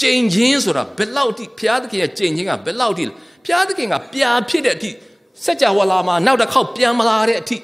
ကြိမ်ချင်းဆိုတာဘယ်လောက်ထိဘုရားသခင်ရဲ့ကြိမ်ချင်းကဘယ်လောက်ထိဘုရားသခင်ကပြာဖြစ်တဲ့အထိစัจ java လာမှာနောက်တစ်ခေါက်ပြန်မလာတဲ့အထိ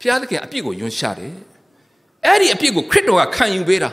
ဘုရားသခင်အပြစ်ကိုယွန်းရှာတယ်အဲ့ဒီအပြစ်ကိုခရစ်တော်ကခံယူပေးတာ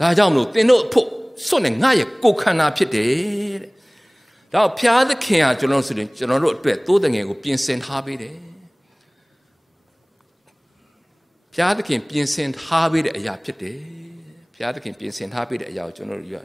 ဒါကြောင့်မလို့သင်တို့ဖို့စွန့်နေငါရဲ့ကိုယ်ခန္ဓာဖြစ်တယ်တဲ့ဒါဖျားသခင်ကကျွန်တော်ဆိုရင်ကျွန်တော်တို့အတွက်သိုးတငယ်ကိုပြင်ဆင်ထားပေးတယ် ဖျားသခင်ပြင်ဆင်ထားပေးတဲ့အရာဖြစ်တယ်ဖျားသခင်ပြင်ဆင်ထားပေးတဲ့အရာကိုကျွန်တော်တို့ယူရ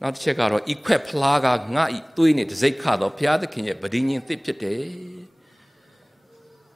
နောက်တစ်ချက်ကတော့ equip ဖလားကငါဤသွေးနဲ့တစိတ်ခတော့ဖျားသခင်ရဲ့ဗဒိညင်အသစ်ဖြစ်တယ်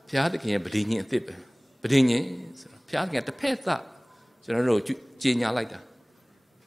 ဘုရားသခင်ရဲ့ဗဒိညင်အစ်စ်ပဲဗဒိညင်ဆိုတော့ဘုရားသခင်တစ်ဖက်သက်ကျွန်တော်တို့ကြီးညာလိုက်တာ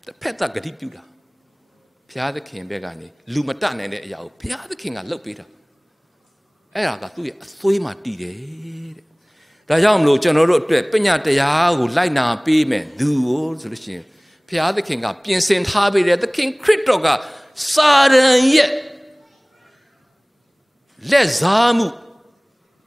တစ်ဖက်သက်ဂတိပြုတာဘုရားသခင်ဘက်ကနေလူမတတ်နိုင်တဲ့အရာကိုဘုရားသခင်ကလှုပ်ပေးတာအဲ့ဒါကသူ့ရဲ့အသွေးမှာတည်တယ်တဲ့ ဒါကြောင့်မလို့ကျွန်တော်တို့အတွက်ပညာတရားကိုလိုက်နာပေးမယ်သူကိုဆိုလို့ရှိရင်ဘုရားသခင်ကပြင်ဆင်ထားပေးတယ်သခင်ခရစ်တော်ကစာရန်ရဲ့လက်စားမှု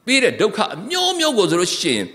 ပေးတဲ့ဒုက္ခအမျိုးမျိုးကိုဆိုလို့ရှိရင်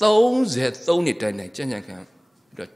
33နှစ်တိုင်းတိုင်းကြံ့ကြံ့ခံပြီးတော့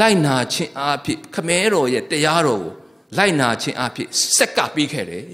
လိုက်နာခြင်းအဖြစ်ခမဲတော်ရဲ့တရားတော်ကိုလိုက်နာခြင်းအဖြစ်စက်ကပေးခဲ့တယ်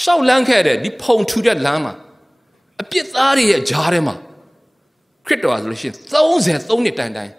ရှောက်လန်းခဲ့တဲ့ဒီဖုံထူတဲ့လမ်းမှာအပြစ်သားတွေရဲ့ဂျားထဲမှာခရစ်တော်ဆိုလို့ရှိရင်33နှစ်တိုင်တိုင်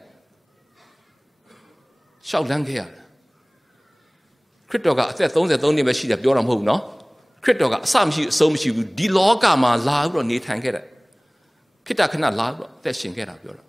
ရှောက်လန်းခဲ့ရတယ်ခရစ်တော်ကအသက်33နှစ်ပဲရှိတယ်ပြောတာမဟုတ်ဘူးเนาะခရစ်တော်ကအစမရှိအဆုံးမရှိဘူးဒီလောကမှာလာပြီးတော့နေထိုင်ခဲ့တယ် ခိတ္တခဏလာတော့အသက်ရှင်ခဲ့တာပြောတာ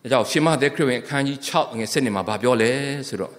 ဒါကြောင့်ရှင်မသက်ခရစ်ဝင်အခန်းကြီး6ငွေ7မှာဗာပြောလဲဆိုတော့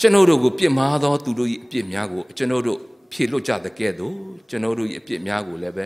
ကျွန်တော်တို့ကိုပြစ်မှားသောသူတို့၏အပြစ်များကိုကျွန်တော်တို့ဖြေလွတ်ကြတဲ့ကဲ့သို့ကျွန်တော်တို့၏အပြစ်များကိုလည်းပဲ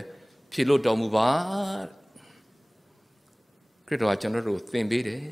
ဖြေလွတ်တော်မူပါခရစ်တော်ကကျွန်တော်တို့သင်ပေးတယ်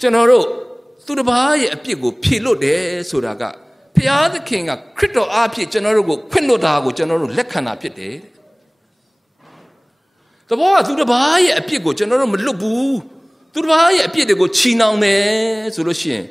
ကျွန်တော်တို့သူတစ်ပါးရဲ့အပြစ်ကိုဖြေလွတ်တယ်ဆိုတာကဘုရားသခင်ကခရစ်တော်အားဖြင့်ကျွန်တော်တို့ကိုခွင့်လွတ်တာကိုကျွန်တော်တို့လက်ခံတာဖြစ်တယ်တဘောကသူတစ်ပါးရဲ့အပြစ်ကိုကျွန်တော်တို့မလွတ်ဘူး သူတစ်ပါးရဲ့အပြစ်တွေကိုချီနှောင်တယ်ဆိုလို့ရှိရင်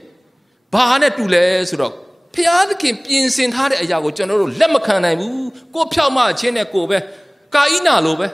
ဘာနဲ့တူလဲဆိုတော့ဖျားသခင်ပြင်ဆင်ထားတဲ့အရာကိုကျွန်တော်တို့လက်မခံနိုင်ဘူးကိုဖြောက်မှချင်းနဲ့ကိုပဲကာဣနာလိုပဲ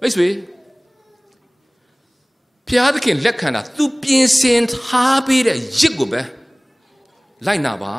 မိတ်ဆွေဖျားသခင်လက်ခံတာသူပြင်ဆင်ထားပေးတဲ့ရစ်ကိုပဲလိုက်နာပါ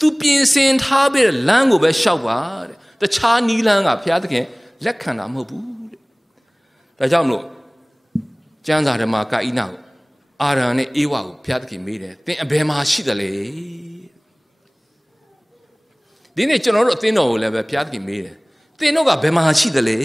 သူပြင်ဆင်ထားပေးတဲ့လမ်းကိုပဲရှောက်ပါတဲ့တခြားနီးလန်းကဘုရားသခင်လက်ခံတာမဟုတ်ဘူးတဲ့ဒါကြောင့်မလို့ ကျမ်းစာထဲမှာကာဣနာကိုအာရန်နဲ့အေဝါကိုဘုရားသခင်မေးတယ်သင်အဘယ်မှာရှိတယ်လဲဒီနေ့ကျွန်တော်တို့အသင်းတော်ကိုလည်းပဲဘုရားသခင်မေးတယ်သင်တို့ကဘယ်မှာရှိတယ်လဲ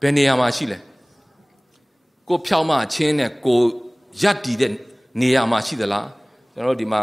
ဘယ်နေရာမှာရှိလဲကိုဖြောင်းမချင်းနဲ့ကိုရက်တီတဲ့နေရာမှာရှိသလားကျွန်တော်တို့ဒီမှာ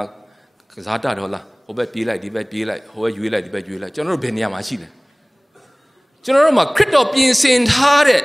ကစားတတော်လားဟိုဘက်ပြေးလိုက်ဒီဘက်ပြေးလိုက်ဟိုဘက်ရွေးလိုက်ဒီဘက်ရွေးလိုက်ကျွန်တော်တို့ဘယ်နေရာမှာရှိလဲ ကျွန်တော်တို့မှာခရစ်တော်ပြင်ဆင်ထားတဲ့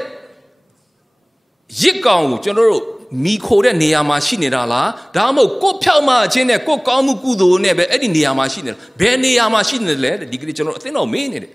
ရစ်ကောင်ကိုကျွန်တော်တို့မိခိုတဲ့နေရာမှာရှိနေတာလားဒါမှမဟုတ်ကိုဖြောက်မှချင်းနဲ့ကိုကောင်းမှုကုသိုလ်နဲ့ပဲအဲ့ဒီနေရာမှာရှိနေတယ်ဘယ်နေရာမှာရှိနေလဲဒီကနေ့ကျွန်တော်အသင်းတော်မေးနေတယ်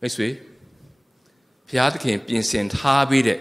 မိတ်ဆွေဘုရားသခင်ပြင်ဆင်ထားပေးတဲ့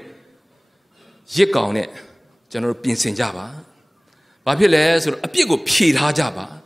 ရစ်ကောင်နဲ့ကျွန်တော်တို့ပြင်ဆင်ကြပါ။ဘာဖြစ်လဲဆိုတော့အပြစ်ကိုဖြေထားကြပါ။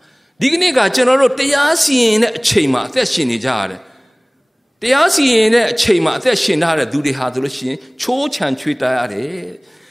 ဒီကနေ့ကကျွန်တော်တို့တရားစီရင်တဲ့အချိန်မှာအသက်ရှင်နေကြရတယ်။တရားစီရင်တဲ့အချိန်မှာအသက်ရှင်ထားတဲ့သူတွေဟာဆိုလို့ရှိရင်ချိုးချံချွေတားရတယ်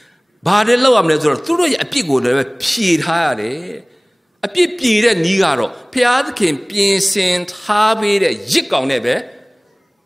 ။ဘာတွေလောက်ရမလဲဆိုတော့သူတို့ရဲ့အပြစ်ကိုလည်းဖြေထားရတယ်။အပြစ်ပြေတဲ့နီးကတော့ဘုရားသခင်ပြင်ဆင်ထားပေးတဲ့ရစ်ကောင်နဲ့ပဲ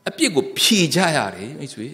အပြစ်ကိုဖြေကြရတယ်မိတ်ဆွေ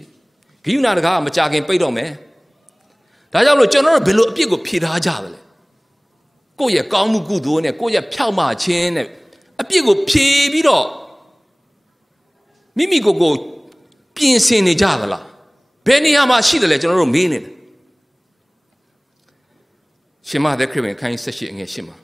ဂိယူနာတကားမကြခင်ပိတ်တော့မယ်ဒါကြောင့်လို့ကျွန်တော်တို့ဘယ်လိုအပြစ်ကိုဖြေထားကြသလဲ ကိုယ့်ရဲ့ကောင်းမှုကုသိုလ်နဲ့ကိုယ့်ရဲ့ဖြောက်မှခြင်းနဲ့အပြစ်ကိုဖြေပြီးတော့မိမိကိုယ်ကိုပြင်ဆင်နေကြသလားဘယ်နေရာမှာရှိတယ်လဲကျွန်တော်တို့မေးနေတယ်ရှင်မသက်ခရစ်ဝင်ခိုင်းဆက်ရှိအငယ်ရှင်းမှာ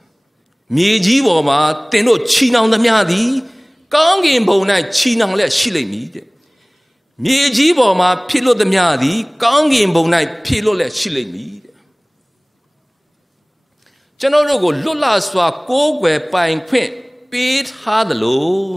မြေကြီးပေါ်မှာတင်တို့ချီနှောင်သမျှသည်ကောင်းကင်ဘုံ၌ချီနှောင်လက်ရှိလိမ့်မည်တဲ့မြေကြီးပေါ်မှာဖြစ်လို့သမျှသည်ကောင်းကင်ဘုံ၌ဖြစ်လို့လက်ရှိလိမ့်မည်တဲ့ ကျွန်တော်တို့ကိုလွတ်လပ်စွာကိုးကွယ်ပိုင်ခွင့်ပေးထားသလို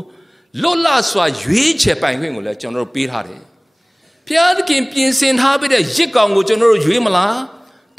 လွတ်လပ်စွာရွေးချယ်ပိုင်ခွင့်ကိုလည်းကျွန်တော်တို့ပေးထားတယ်ဘုရားသခင်ပြင်ဆင်ထားပေးတဲ့ရစ်ကောင်ကိုကျွန်တော်တို့ရွေးမလား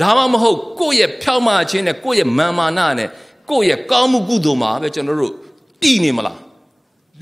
ဒါမှမဟုတ်ကိုယ့်ရဲ့ဖြောက်မှခြင်းနဲ့ကိုယ့်ရဲ့မာမာနနဲ့ကိုယ့်ရဲ့ကောင်းမှုကုသိုလ်မှာပဲကျွန်တော်တို့တည်နေမလား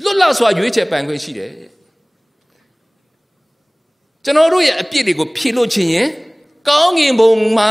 လွတ်လပ်စွာရွေးချယ်ပိုင်ခွင့်ရှိတယ်ကျွန်တော်တို့ရဲ့အပြစ်တွေကိုဖြေလို့ခြင်းရင်ကောင်းကင်ဘုံမှာ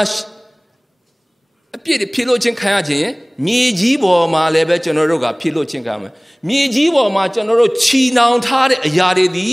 အပြစ်တွေဖြေလို့ခြင်းခံရခြင်းရင်မြေကြီးပေါ်မှာလည်းပဲကျွန်တော်တို့ကဖြေလို့ခြင်းခံမယ်မြေကြီးပေါ်မှာကျွန်တော်တို့ခြီနှောင်ထားတဲ့အရာတွေဒီ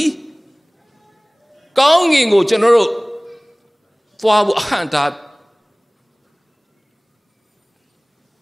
ကောင်းကင်ကိုကျွန်တော်တို့သွားဖို့အဟန့်တာ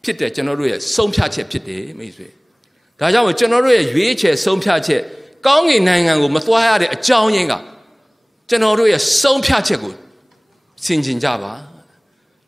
ဖြစ်တယ်ကျွန်တော်တို့ရဲ့ဆုံးဖြတ်ချက်ဖြစ်တယ်မိတ်ဆွေဒါကြောင့်ကျွန်တော်တို့ရဲ့ရွေးချယ်ဆုံးဖြတ်ချက်ကောင်းကင်နိုင်ငံကိုမသွားရတဲ့အကြောင်းရင်းကကျွန်တော်တို့ရဲ့ဆုံးဖြတ်ချက်ကိုဆင်ခြင်ကြပါ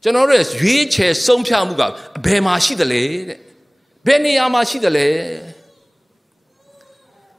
ကျွန်တော်တို့ရဲ့ရွေးချယ်ဆုံးဖြတ်မှုကအဘယ်မှာရှိသလဲတဲ့ဘယ်နေရာမှာရှိသလဲ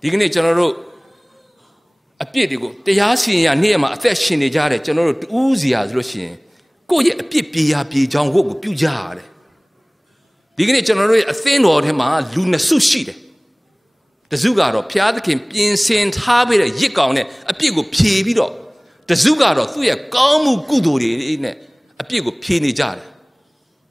ဒီကနေ့ကျွန်တော်တို့အပြစ်တွေကိုတရားစီရင်ရနေ့မှာအသက်ရှင်နေကြတဲ့ကျွန်တော်တို့တူးစီရဆိုလို့ရှိရင်ကိုယ့်ရဲ့အပြစ်ပြေရပြေချောင်းဝတ်ကိုပြုကြရတယ်ဒီကနေ့ကျွန်တော်တို့ရဲ့အသင်းတော်ထဲမှာလူနှစ်စုရှိတယ်တစုကတော့ဘုရားသခင်ပြင်ဆင်ထားပေးတဲ့ရစ်ကောင်နဲ့အပြစ်ကိုဖြေပြီးတော့တစုကတော့သူ့ရဲ့ကောင်းမှုကုသိုလ်တွေနဲ့ အပြစ်ကိုဖြေနေကြတယ်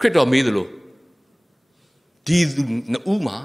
ခရစ်တော်မေးသလိုဒီသူနှစ်ဦးမှာ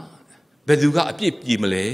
ဘယ်သူကအပြစ်ပြေမလဲ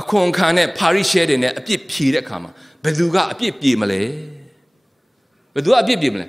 အခွန်ခံတဲ့ပါရိရှဲတွေနဲ့အပြစ်ဖြေတဲ့အခါမှာဘယ်သူကအပြစ်ပြေမလဲဘယ်သူကအပြစ်ပြေမလဲ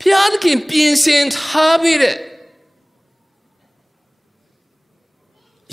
ဖျားသခင်ပြင်ဆင်ထားပေးတဲ့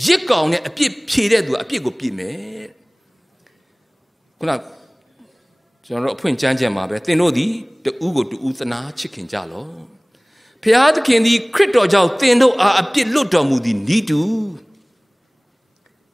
ရစ်ကောင်နဲ့အပြစ်ဖြေတဲ့သူကအပြစ်ကိုပြင်မယ် ခုနကျွန်တော်တို့အဖွင့်ကြမ်းကြံမှာပဲသင်တို့သည်တူးကိုတူးသနာချစ်ခင်ကြလောဖျားသခင်သည်ခရစ်တော်ကြောင့်သင်တို့အားအပြစ်လွတ်တော်မူသည်ဤတူ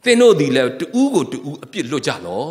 သင်တို့သည်လည်းတူးကိုတူးအပြစ်လွတ်ကြလော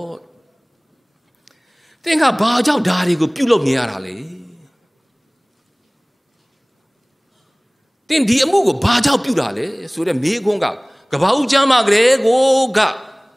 သင်ကဘာကြောင့်ဓာတွေကိုပြုတ်လုပ်နေရတာလဲသင်ဒီအမှုကိုဘာကြောင့်ပြုတ်တာလဲဆိုတဲ့မေးခွန်းကကဘာဦးကျမ်းမှာကလေးကိုက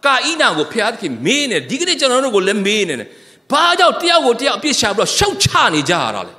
ကာဣနာကိုဖျားသခင်မေးနေဒီကနေ့ကျွန်တော်တို့ကိုလည်းမေးနေတယ်ဘာကြောင့်တယောက်ကိုတယောက်အပြစ်ရှာပြီးတော့ရှောက်ချနေကြရတာလဲ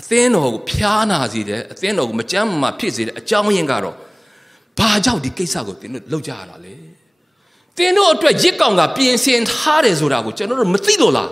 အသင်းတော်ကိုဖျားနာစေတယ်အသင်းတော်ကိုမကြမ်းမမှဖြစ်စေတဲ့အကြောင်းရင်းကတော့ဘာကြောင့်ဒီကိစ္စကိုသင်တို့လုပ်ကြရတာလဲသင်တို့အတွက်ရစ်ကောင်ကပြင်ဆင်ထားတယ်ဆိုတာကိုကျွန်တော်တို့မသိလို့လား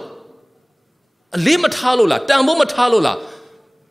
အလေးမထားလို့လားတန်ဖိုးမထားလို့လား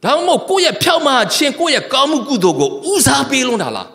ဒါမှမဟုတ်ကိုယ့်ရဲ့ဖြောက်မှချင်းကိုယ့်ရဲ့ကောင်းမှုကုသိုလ်ကိုဦးစားပေးလွန်းတာလား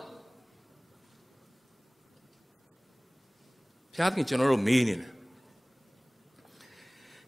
ဖျားခင်ကျွန်တော်တို့မေးနေတယ်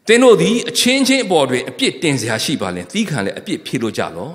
သင်တို့သည်အချင်းချင်းအပေါ်တွင်အပြစ်တင်စရာရှိပါလင်သီးခံလည်းအပြစ်ဖြေလို့ကြလော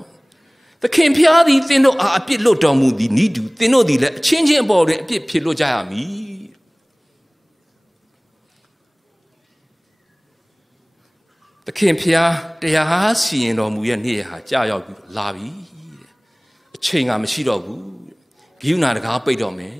သခင်ဖျားသည်သင်တို့အားအပြစ်လွတ်တော်မူသည်ဤတူသင်တို့သည်လည်းအချင်းချင်းအပေါ်တွင်အပြစ်ဖြေလို့ကြရမည် သခင်ဖျားတရားစီရင်တော်မူရဲ့နေ့ဟာကြာရောက်ပြီးလာပြီတဲ့အချိန်ကမရှိတော့ဘူးဂိယူနာတကားပိတ်တော့မယ်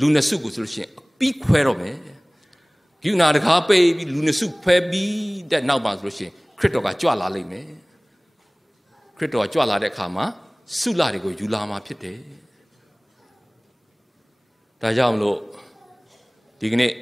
လူနှစ်စုကိုဆိုလို့ရှိရင်ပြီးခွဲတော့မယ်ဂိယူနာတကားပိတ်ပြီးလူနှစ်စုခွဲပြီးတဲ့နောက်မှာဆိုလို့ရှိရင်ခရစ်တော်ကကြွလာလိမ့်မယ်ခရစ်တော်ကကြွလာတဲ့အခါမှာဆုလာတွေကိုယူလာမှာဖြစ်တယ်ဒါကြောင့်မလို့ဒီကနေ့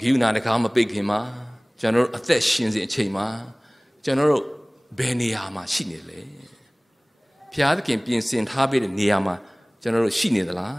ဂိယူနာတကားမပိတ်ခင်မှာ ကျွန်တော်တို့အသက်ရှင်စဉ်အချိန်မှာကျွန်တော်တို့ဘယ်နေရာမှာရှိနေလဲဘုရားသခင်ပြင်ဆင်ထားပေးတဲ့နေရာမှာကျွန်တော်တို့ရှိနေသလား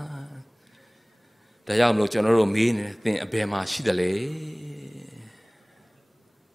ဒါကြောင့်မလို့ကျွန်တော်တို့မေးနေသင်အဘယ်မှာရှိတယ်လဲ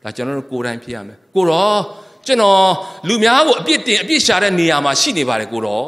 ဒါကျွန်တော်တို့ကိုယ်တိုင်ဖြစ်ရမယ်ကိုတော့ကျွန်တော်လူများကိုအပြစ်တင်အပြစ်ရှာတဲ့နေရာမှာရှိနေပါတယ်ကိုတော့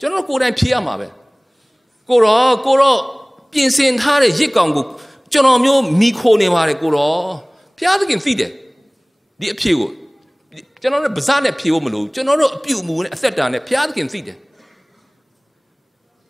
ကျွန်တော်ကိုယ်တိုင်ဖြစ်ရမှာပဲကိုတော့ကိုတော့ပြင်ဆင်ထားတဲ့ရစ်ကောင်ကိုကျွန်တော်မျိုးမိခိုနေပါတယ်ကိုတော့ ဘုရားသခင်သိတယ်ဒီအဖြစ်ကိုကျွန်တော်တို့ဗဇနဲ့ဖြေဖို့မလို့ကျွန်တော်တို့အပြုအမူနဲ့အသက်တာနဲ့ဘုရားသခင်သိတယ်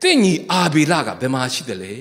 တင့်ညီအာဘေလကဘယ်မှာရှိတယ်လဲ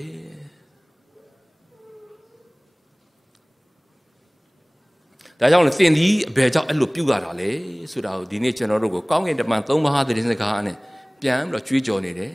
ဒါကြောင့်လည်းသင်ဒီအဘယ်ကြောင့်အဲ့လိုပြုတ်ရတာလဲဆိုတာကိုဒီနေ့ကျွန်တော်တို့ကိုကောင်းကင်တမန်သုံးပါးသတင်းစကားနဲ့ပြန်ပြီးတော့ကြွေးကြော်နေတယ်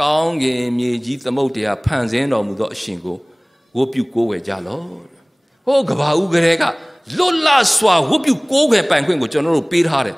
ကောင်းကင်မြေကြီးသမုတ်တရားဖန်ဆင်းတော်မူသောအရှင်ကိုဝတ်ပြုကိုးဝယ်ကြလော့ ဟိုကဘာဦးကလေးကလွတ်လပ်စွာဝတ်ပြုကိုးကွယ်ပိုင်ခွင့်ကိုကျွန်တော်တို့ပေးထားတယ်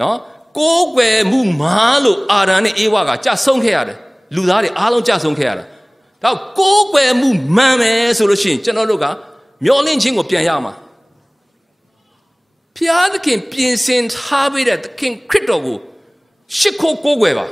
နော်ကိုးကွယ်မှုမာလို့အာရန်နဲ့အေဝါကကြဆုံးခဲ့ရတယ်လူသားတွေအားလုံးကြဆုံးခဲ့ရတာဒါကိုးကွယ်မှုမှန်မယ်ဆိုလို့ရှိရင်ကျွန်တော်တို့ကမျောလင့်ခြင်းကိုပြန်ရမှာဖျားသခင်ပြင်ဆင်ထားပေးတဲ့သခင်ခရစ်တော်ကိုရှ िख ိုးကိုးကွယ်ပါ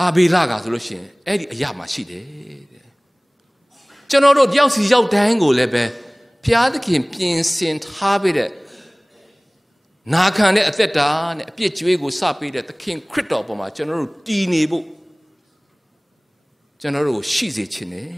အာဘေလကဆိုလို့ရှိရင်အဲ့ဒီအရာမှာရှိတယ်တဲ့ကျွန်တော်တို့တယောက်စီယောက်တိုင်းကိုလည်းပဲဘုရားသခင်ပြင်ဆင်ထားပေးတဲ့နာခံတဲ့အသက်တာနဲ့အပြစ်ကြွေးကိုစပေးတဲ့သခင်ခရစ်တော်ပေါ်မှာကျွန်တော်တို့တည်နေဖို့ကျွန်တော်တို့ရှိစေခြင်းနဲ့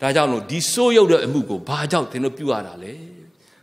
ဒါကြောင့်လို့ဒီဆိုးရုပ်တဲ့အမှုကိုဘာကြောင့်သင်တို့ပြုရတာလဲ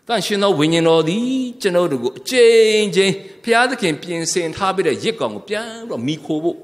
တန်ရှင်သောဝိညာဉ်တော်သည်ကျွန်တော်တို့ကိုအကျဉ်းချင်းဘုရားသခင်ပြင်ဆင်ထားပေးတဲ့ရစ်ကောင်ကိုပြန်တော့မိခိုဖို့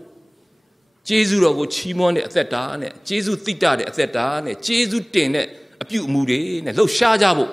ဂျေဇုတော်ကိုချီးမွမ်းတဲ့အသက်တာနဲ့ဂျေဇုတိတတဲ့အသက်တာနဲ့ဂျေဇုတင်တဲ့အပြုအမူတွေနဲ့လှုပ်ရှားကြဖို့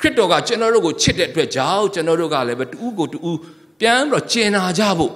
ခရစ်တော်ကကျွန်တော်တို့ကိုချစ်တဲ့အတွက်ကြောင့်ကျွန်တော်တို့ကလည်းပဲတူးကိုတူးပြန်ပြီးတော့ကျင်နာကြဖို့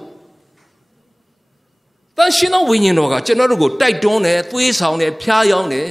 တန်ရှင်သောဝိညာဉ်တော်ကကျွန်တော်တို့ကိုတိုက်တွန်းတယ်သွေးဆောင်တယ်ဖျားယောင်းတယ်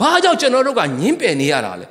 ဘာကြောင့်ကျွန်တော်တို့ကညှင်းပယ်နေရတာလဲ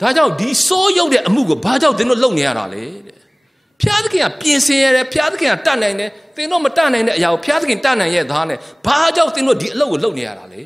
ဒါကြောင့်ဒီစိုးရုပ်တဲ့အမှုကိုဘာကြောင့်သင်တို့လုပ်နေရတာလဲတဲ့ဖျားသခင်ကပြင်ဆင်ရတယ်ဖျားသခင်ကတတ်နိုင်တယ် သင်တို့မတတ်နိုင်တဲ့အရာကိုဖျားသခင်တတ်နိုင်ရဲ့သားနဲ့ဘာကြောင့်သင်တို့ဒီအလုပ်ကိုလုပ်နေရတာလဲ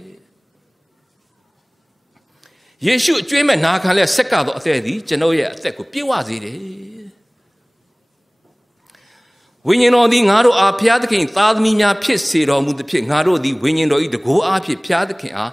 ယေရှုအကျွေးမဲ့နာခံလဲဆက်ကတော့အသက်သည်ကျွန်ုပ်ရဲ့အသက်ကိုပြည့်ဝစေတယ်ဝိညာဉ်တော်သည်ငါတို့အားဘုရားသခင်သားသမီးများဖြစ်စေတော်မူသဖြင့်ငါတို့သည်ဝိညာဉ်တော်၏တကိုးအားဖြင့်ဘုရားသခင်အား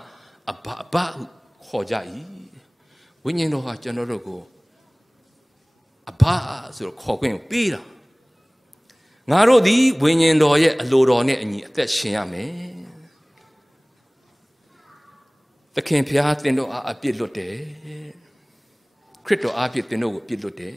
အဘအဘဟုခေါ်ကြ၏ဝိညာဉ်တော်ဟာကျွန်တော်တို့ကိုအဘဆိုတော့ခေါ်ခွင့်ပေးတာ ငါတို့သည်ဝိညာဉ်တော်ရဲ့အလိုတော်နဲ့အညီအသက်ရှင်ရမယ်သခင်ဖျားတင်တို့အားအပြစ်လွတ်တယ်ခရစ်တော်အားဖြင့်တင်တို့ကိုအပြစ်လွတ်တယ်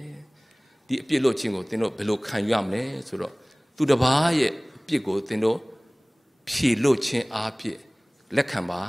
ဒီအပြစ်လို့ခြင်းကိုသင်တို့ဘယ်လိုခံယူရမလဲဆိုတော့သူတစ်ပါးရဲ့အပြစ်ကိုသင်တို့ဖြေလို့ခြင်းအားဖြင့်လက်ခံပါ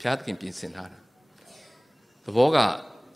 ဘုရားသခင်ပြင်ဆင်ထားတာသဘောက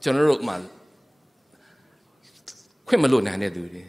ကျွန်တော်တို့မှခွင့်မလို့နိုင်တဲ့သူတွေ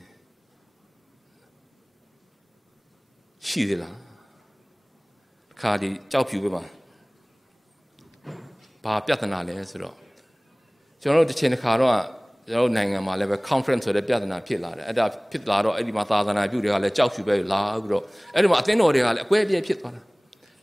ရှိသေးလားခါဒီကြောက်ဖြူပဲပါဘာပြဿနာလဲဆိုတော့ကျွန်တော်တို့တစ်ချိန်တစ်ခါတော့ကျွန်တော်တို့နိုင်ငံမှာလည်းပဲ conference ဆိုတဲ့ပြဿနာဖြစ်လာတယ်အဲ့ဒါဖြစ်လာတော့အဲ့ဒီမှာသာသနာပြုတွေကလည်းကြောက်ဖြူပဲလာပြီးတော့အဲ့ဒီမှာအသင်းတော်တွေကလည်းအကွဲအပြဲဖြစ်သွားတာ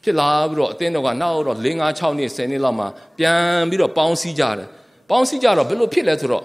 ဖြစ်လာပြီးတော့အသင်းတော်ကနောက်တော့၄၅6နှစ်10နှစ်လောက်မှပြန်ပြီးတော့ပေါင်းစည်းကြတယ်ပေါင်းစည်းကြတော့ဘယ်လိုဖြစ်လဲဆိုတော့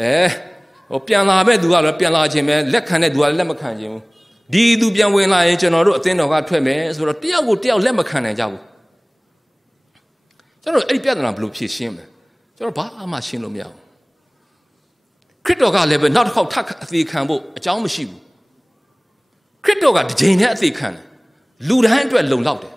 အဲဟိုပြန်လာမဲ့သူကလည်းပြန်လာခြင်းပဲလက်ခံတဲ့သူကလည်းလက်မခံခြင်းဘူး ဒီသူပြန်ဝင်လာရင်ကျွန်တော်တို့အသင်းတော်ကထွက်မယ်ဆိုတော့တယောက်ကိုတယောက်လက်မခံနိုင်ကြဘူးကျွန်တော်အဲ့ဒီပြဿနာဘယ်လိုဖြေရှင်းမလဲကျွန်တော်ဘာမှရှင်းလို့မရဘူးခရစ်တော်ကလည်းပဲနောက်တစ်ခေါက်ထပ်အသေးခံဖို့အကြောင်းမရှိဘူးခရစ်တော်ကတစ်ချိန်နဲ့အသေးခံတယ်လူတိုင်းအတွက်လုံလောက်တယ်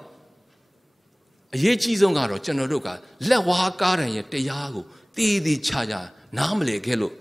အရေးကြီးဆုံးကတော့ကျွန်တော်တို့ကလက်ဝါးကားတယ်ရဲ့တရားကိုတည်တည်ချာချာနားမလည်ခဲ့လို့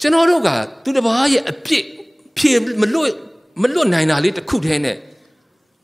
ကျွန်တော်တို့ကသူတစ်ပါးရဲ့အပြစ်ဖြေမလွတ်မလွတ်နိုင်တာလေးတစ်ခုတည်းနဲ့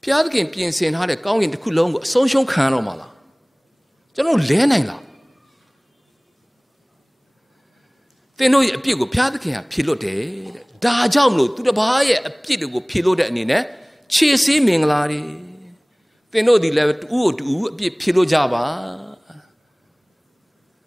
ဘုရားသခင်ပြင်ဆင်ထားတဲ့ကောင်းကင်တစ်ခုလုံးကိုအဆုံးရှုံးခံရတော့မှာလားကျွန်တော်လဲနိုင်လားသင်တို့ရဲ့အပြစ်ကိုဘုရားသခင်ကဖြေလွတ်တယ်တဲ့ဒါကြောင့်မလို့သူတစ်ပါးရဲ့အပြစ်တွေကိုဖြေလွတ်တဲ့အနေနဲ့ခြေစည်းမင်္ဂလာတွေသင်တို့ဒီလည်းတူဦးတူဦးအပြစ်ဖြေလွတ်ကြပါ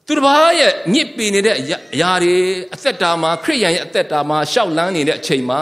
သူတစ်ပါးရဲ့ညစ်ပင်နေတဲ့အရာတွေအသက်တာမှာခရိယန်ရဲ့အသက်တာမှာရှောက်လန်းနေတဲ့အချိန်မှာ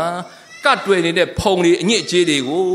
ကတ်တွယ်နေတဲ့ဖုံတွေအညစ်အကြေးတွေကို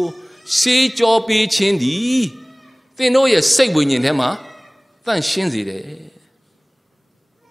စေးကြောပေးခြင်းသည်သင်တို့ရဲ့စိတ်ဝိညာဉ်ထဲမှာတန့်ရှင်းစေတယ်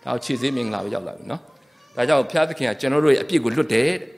။ဒါခြေစည်းမင်္ဂလာပဲရောက်လာပြီနော်။ဒါကြောင့်ဘုရားသခင်ကကျွန်တော်တို့ရဲ့အပြစ်ကိုလွတ်တယ်တဲ့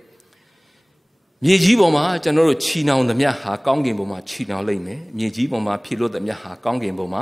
။မြေကြီးပေါ်မှာကျွန်တော်တို့ခြီနှောင်သမျှဟာကောင်းကင်ပေါ်မှာခြီနှောင်လိမ့်မယ်။မြေကြီးပေါ်မှာဖြေလွတ်သမျှဟာကောင်းကင်ပေါ်မှာ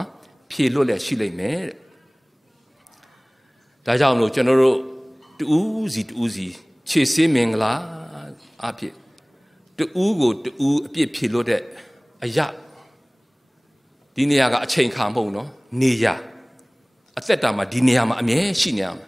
ဖြေလွတ်လျက်ရှိလိမ့်မယ်တဲ့။ ဒါကြောင့်လို့ကျွန်တော်တို့တူးစီတူးစီခြေစည်းမင်္ဂလာအဖြစ်တူးကိုတူးအပြစ်ဖြေလွတ်တဲ့အရာဒီနေရာကအချိန်ခါမဟုတ်နော်နေရအသက်တာမှာဒီနေရာမှာအမြဲရှိနေရမှာ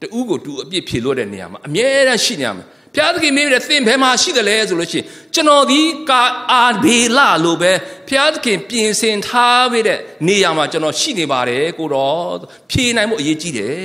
တူးကိုတူးအပြစ်ဖြေလွတ်တဲ့နေရာမှာအမြဲတမ်းရှိနေရမှာ ဘုရားသခင်မေးတဲ့သင်ဘယ်မှာရှိတယ်လဲဆိုလို့ရှိရင်ကျွန်တော်ဒီကာအာဘေလာလို့ပဲဘုရားသခင်ပြင်ဆင်ထားပေးတဲ့နေရာမှာကျွန်တော်ရှိနေပါတယ်ကိုတော့ဖြေနိုင်မှုအရေးကြီးတယ်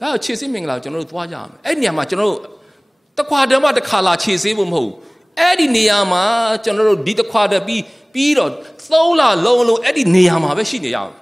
တဲ့ဒါကခြေစင်းမင်္ဂလာကျွန်တော်တို့သွားကြရမယ်အဲ့ဒီနေရာမှာကျွန်တော်တို့တခွာတည်းမှတစ်ခါလာခြေစေးဖို့မဟုတ်ဘူးအဲ့ဒီနေရာမှာကျွန်တော်တို့ဒီတစ်ခွာတည်းပြီးပြီးတော့သုံးလလုံးလုံးအဲ့ဒီနေရာမှာပဲရှိနေရအောင်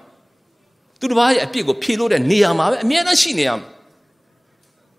သူတစ်ပါးရဲ့အပြစ်ကိုဖြေလို့တဲ့နေရာမှာပဲအမြဲတမ်းရှိနေရမယ်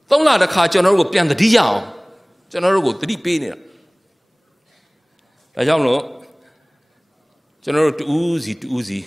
သုံးလတစ်ခါကျွန်တော်တို့ကိုပြန်တတိရအောင်ကျွန်တော်တို့ကိုတတိပေးနေတာဒါကြောင့်လို့ကျွန်တော်တို့တူးစီတူးစီ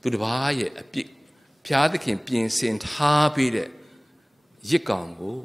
သူတစ်ပါးရဲ့အပြစ်ဖျားသခင်ပြင်ဆင်ထားပေးတဲ့ရစ်ကောင်ကို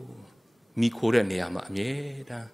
မိခိုးတဲ့နေရာမှာအမြဲတမ်း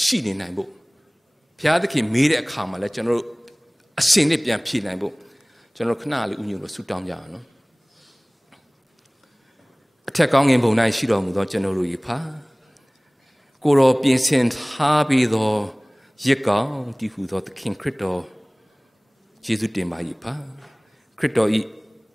ရှိနေနိုင်ဖို့ဘုရားသခင်မေးတဲ့အခါမှာလည်းကျွန်တော်တို့အစင်နဲ့ပြန်ဖြေနိုင်ဖို့ ကျွန်တော်ခဏလေးဥညွှန်လို့ဆုတောင်းကြအောင်နော်အထက်ကောင်းငင်ဘုံ၌ရှိတော်မူသောကျွန်တော်တို့၏ဖာကိုတော်ပြင်ဆင်ထားပြီးသောရစ်ကောင်တည်ဟူသောသခင်ခရစ်တော်ယေရှုတင်ပါ၏ဖာခရစ်တော်၏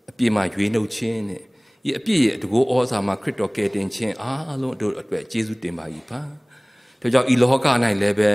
အပြည့်မှာရွေးနှုတ်ခြင်းနဲ့ဤအပြည့်ရဲ့တကူဩဇာမှာခရစ်တော်ကယ်တင်ခြင်းအားလုံးတို့အတွက်ယေရှုတင်ပါ၏ပါဒါကြောင့်ဤလောက၌လည်းပဲ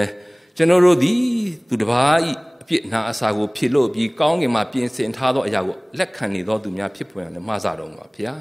ကျွန်တော်တို့သည်သူတစ်ပါးဤအ ပြစ်နာအစာကိုဖြစ်လို့ပြီးကောင်းကင်မှာပြင်ဆင်ထားသောအရာကိုလက်ခံနေသောသူများဖြစ်ပေါ်ရလည်းမှားစားတော်မှာဗျာ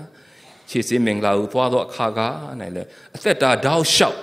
ခြေစင်းမင်္ဂလာကိုသွားသောအခါက၌လည်းအသက်တာတောက်လျှောက်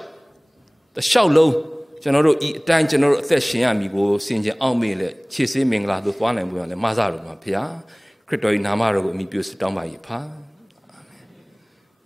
တလျှောက်လုံးကျွန်တော်တို့ဤအတိုင်းကျွန်တော်တို့အသက်ရှင်ရမည်ကိုစင်ကြင်အောင်မေးလေခြေစင်းမင်္ဂလာသို့သွားနိုင်ဖို့ရလည်းမှားစားတော်မှာဗျာခရစ်တော်၏နာမတော်ကိုအမိပြုတောင်းပါ၏ဖာ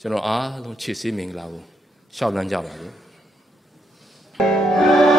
ကျွန်တော်အားလုံးခြေစည်းမင်္ဂလာကိုရှောက်လန်းကြပါလို့ဖြစ်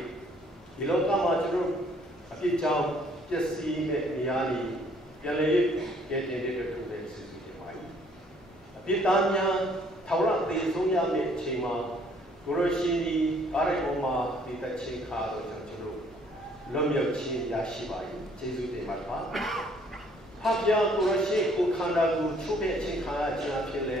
ကိုခန္ဓာကိုချုပ်တဲ့အချိန်ခါရခြင်းဖြစ်လေ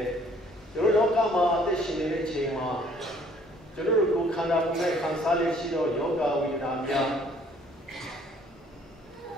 ကျွန်တော်တို့ကမှာအသက်ရှင်နေတဲ့အချိန်မှာကျွန်တော်တို့ကိုယ်ခန္ဓာကိုယ်နဲ့ခံစားလက်ရှိတော့ယောဂဝိညာဉ်များ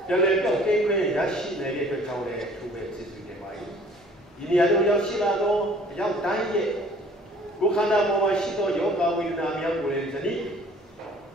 ကြလည်းတော့ကိခွင့်ရရှိနေတဲ့အတွက်ကြောင့်လည်းသူပဲကျေးဇူးတင်ပါ၏ဒီနေရာတို့ရောက်ရှိလာတော့အရောက်တိုင်းရဲ့ကိုယ်ခန္ဓာပေါ်မှာရှိသောယောဂဝိညာဉ်များကိုလည်းဇနိ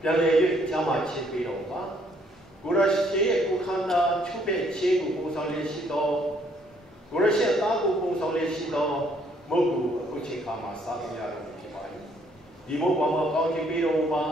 ပြန်လေ၍ချမ်းသာခြင်းပေးတော်ပါကိုရရှိရဲ့ကိုယ်ခန္ဓာချုပ်တဲ့ခြေကိုပုံဆောင်လက်ရှိသော ကိုရရှိသားကိုပုံဆောင်လက်ရှိသောမုတ်ကူအခုချိန်ခါမှာစားလို့ရတော့ဖြစ်ပါလိမ့်ဒီမုတ်ပေါ်မှာကောင်းချင်ပြီးတော့ပါ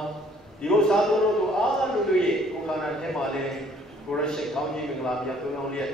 ဒီလိုစားလို့တော့အားလုံးတို့ရဲ့ကိုယ်ခန္ဓာထဲမှာလည်းကိုရရှိကောင်းကြီးမင်္ဂလာပြတ်သွင်းအောင်လျက်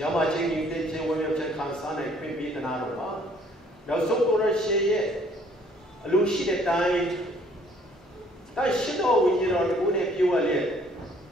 ရမချင်းကြီးတဲ့ချင်းဝင်ရောက်ချက်ခံစားနိုင်ပြင်ပြီးတနာတော့ပါနောက်ဆုံးကိုရရှိရဲ့အလိုရှိတဲ့တိုင်းတိုင်းရှိတော်ဝိညာဉ်တော်ကိုနဲ့ပြောရလျက်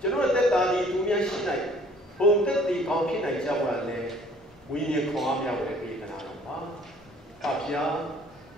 ကျွန်တော်သက်တာဒီသူများရှိနိုင်ဘုံသက်တည်ကောင်းဖြစ်နိုင်ကြပါလေ ဝိညာဉ်ခွန်အားများဝယ်ပြီးတနာတော့ပါကဗျာ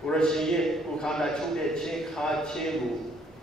ကိုရရှိရဲ့ကိုခန္ဓာချုပ်တဲ့ချင်းခါချင်းကို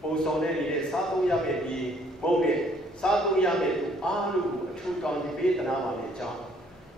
ပုံဆောင်တဲ့နေတဲ့စားသုံးရမယ့်ဒီမဟုတ်တဲ့စားသုံးရမယ့်သူအားလုံးကိုအထူးကောင်းဒီပေးသနာပါလေကြောင်း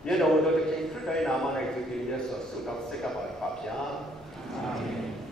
မြတ်တော်တို့တခင်ခရစ်တော်နာမ၌သူခင်ရဲ့ဆောဆုတောင်းစက်ကပါပါဗျာအာမင်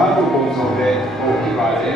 ဘာလို့ပုံဆောင်တဲ့ဟောဖြစ်ပါလဲ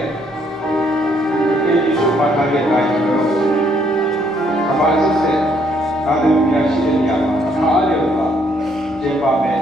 ကေယေရှုပါတာရဲ့တိုင်းကျွန်တော်ကဘာစစ်စစ်ကာဒုမြတ်ရှိတဲ့နေရာမှာအခါအားလျော်ပါကျင်းပမယ်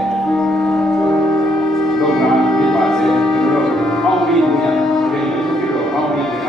လောကဖြစ်ပါစေကျွန်တော်တို့အောက်ပြီးနေရကေယေရှုခရစ်တော်အောက်ပြီးနေရ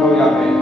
တော့ရမယ်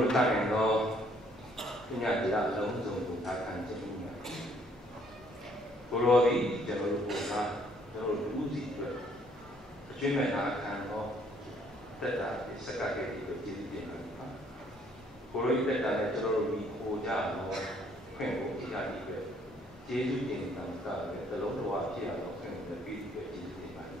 တင်တာကလည်းတလုံးတော်ဖြစ်ရတော့ခွင့်ကိုပြီးပြီးပဲကျေးဇူးတင်ပါတယ်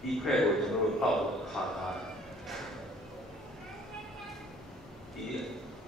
ဒီခွဲကိုကျွန်တော်တို့အောက်ခါတာဒီ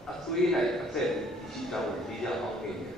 အသွေးလိုက်အဆက်ဒီရှိတောင်းဒီရအောင်နေတယ်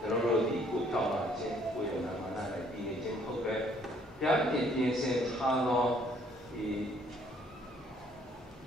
ကျွန်တော်တို့ဒီကိုကြောင်းလာခြင်းကိုယုံနာမာနနဲ့ဒီနေခြင်းဟုတ်ပဲဘုရားပြင်ပြင်ဆင်ထားသောဒီ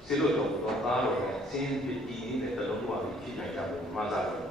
စေလို့တော့တော့သားတော်နဲ့စင်းပြတီနေတဲ့တလုံးတော်ကိုဖြစ်နိုင်ကြလို့မဆာတော့ပါ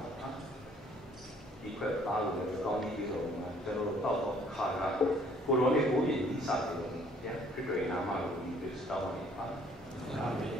ဒီခွက်သားလို့လည်းကောင်းကြီးပြီးတော့ကျွန်တော်တို့တောက်တော့ခါကကိုရောလေးကိုရင်ဒီစားတယ်ဗျာခရစ်တော်ရဲ့နာမကိုဒီသစ္စာတော်နဲ့ပါအာမင်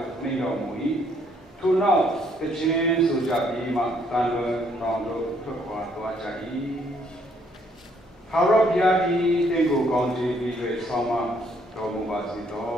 မသောရဟုနှိမ့်တော်မူ၏ထို့နောက်တခြင်းဆိုကြပြီးမှတန်လွယ်တော်တို့ထွက်ခွာသွားကြ၏ဟာရဘျာဒီတေကိုကောင်းချီးပြီး၍ဆောင်းမတော်မူပါစေသော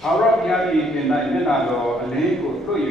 ဟာရဘျာဒီတင်၌မျက်နာတော်အလင်းကိုတွေ့၍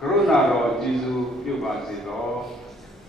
ကရုဏာတော်ကျေးဇူးပြုပါစေသော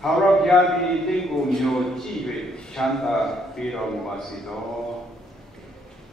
ဟာရဘျာဒီတေကိုမျိုးကြည့်၍ချမ်းသာပေးတော်မူပါစေသော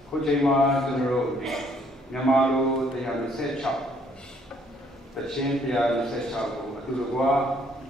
ခုချိန်မှာကျွန်တော်တို့ မြန်မာလို126တခြင်း126ကိုအတူတကွာ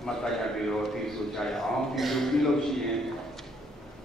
မတ်တရပြီးတော့သိဆိုကြရအောင်ဒီလိုပြုလုပ်ရှိရင်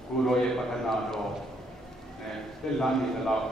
ကိုတော်ရဲ့ပထနာတော်အဲတက်လာနေတော့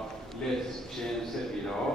let's change ဆက်ပြီးတော့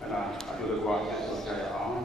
အဲ့ဒါအတူတကွာသိဆိုကြရအောင်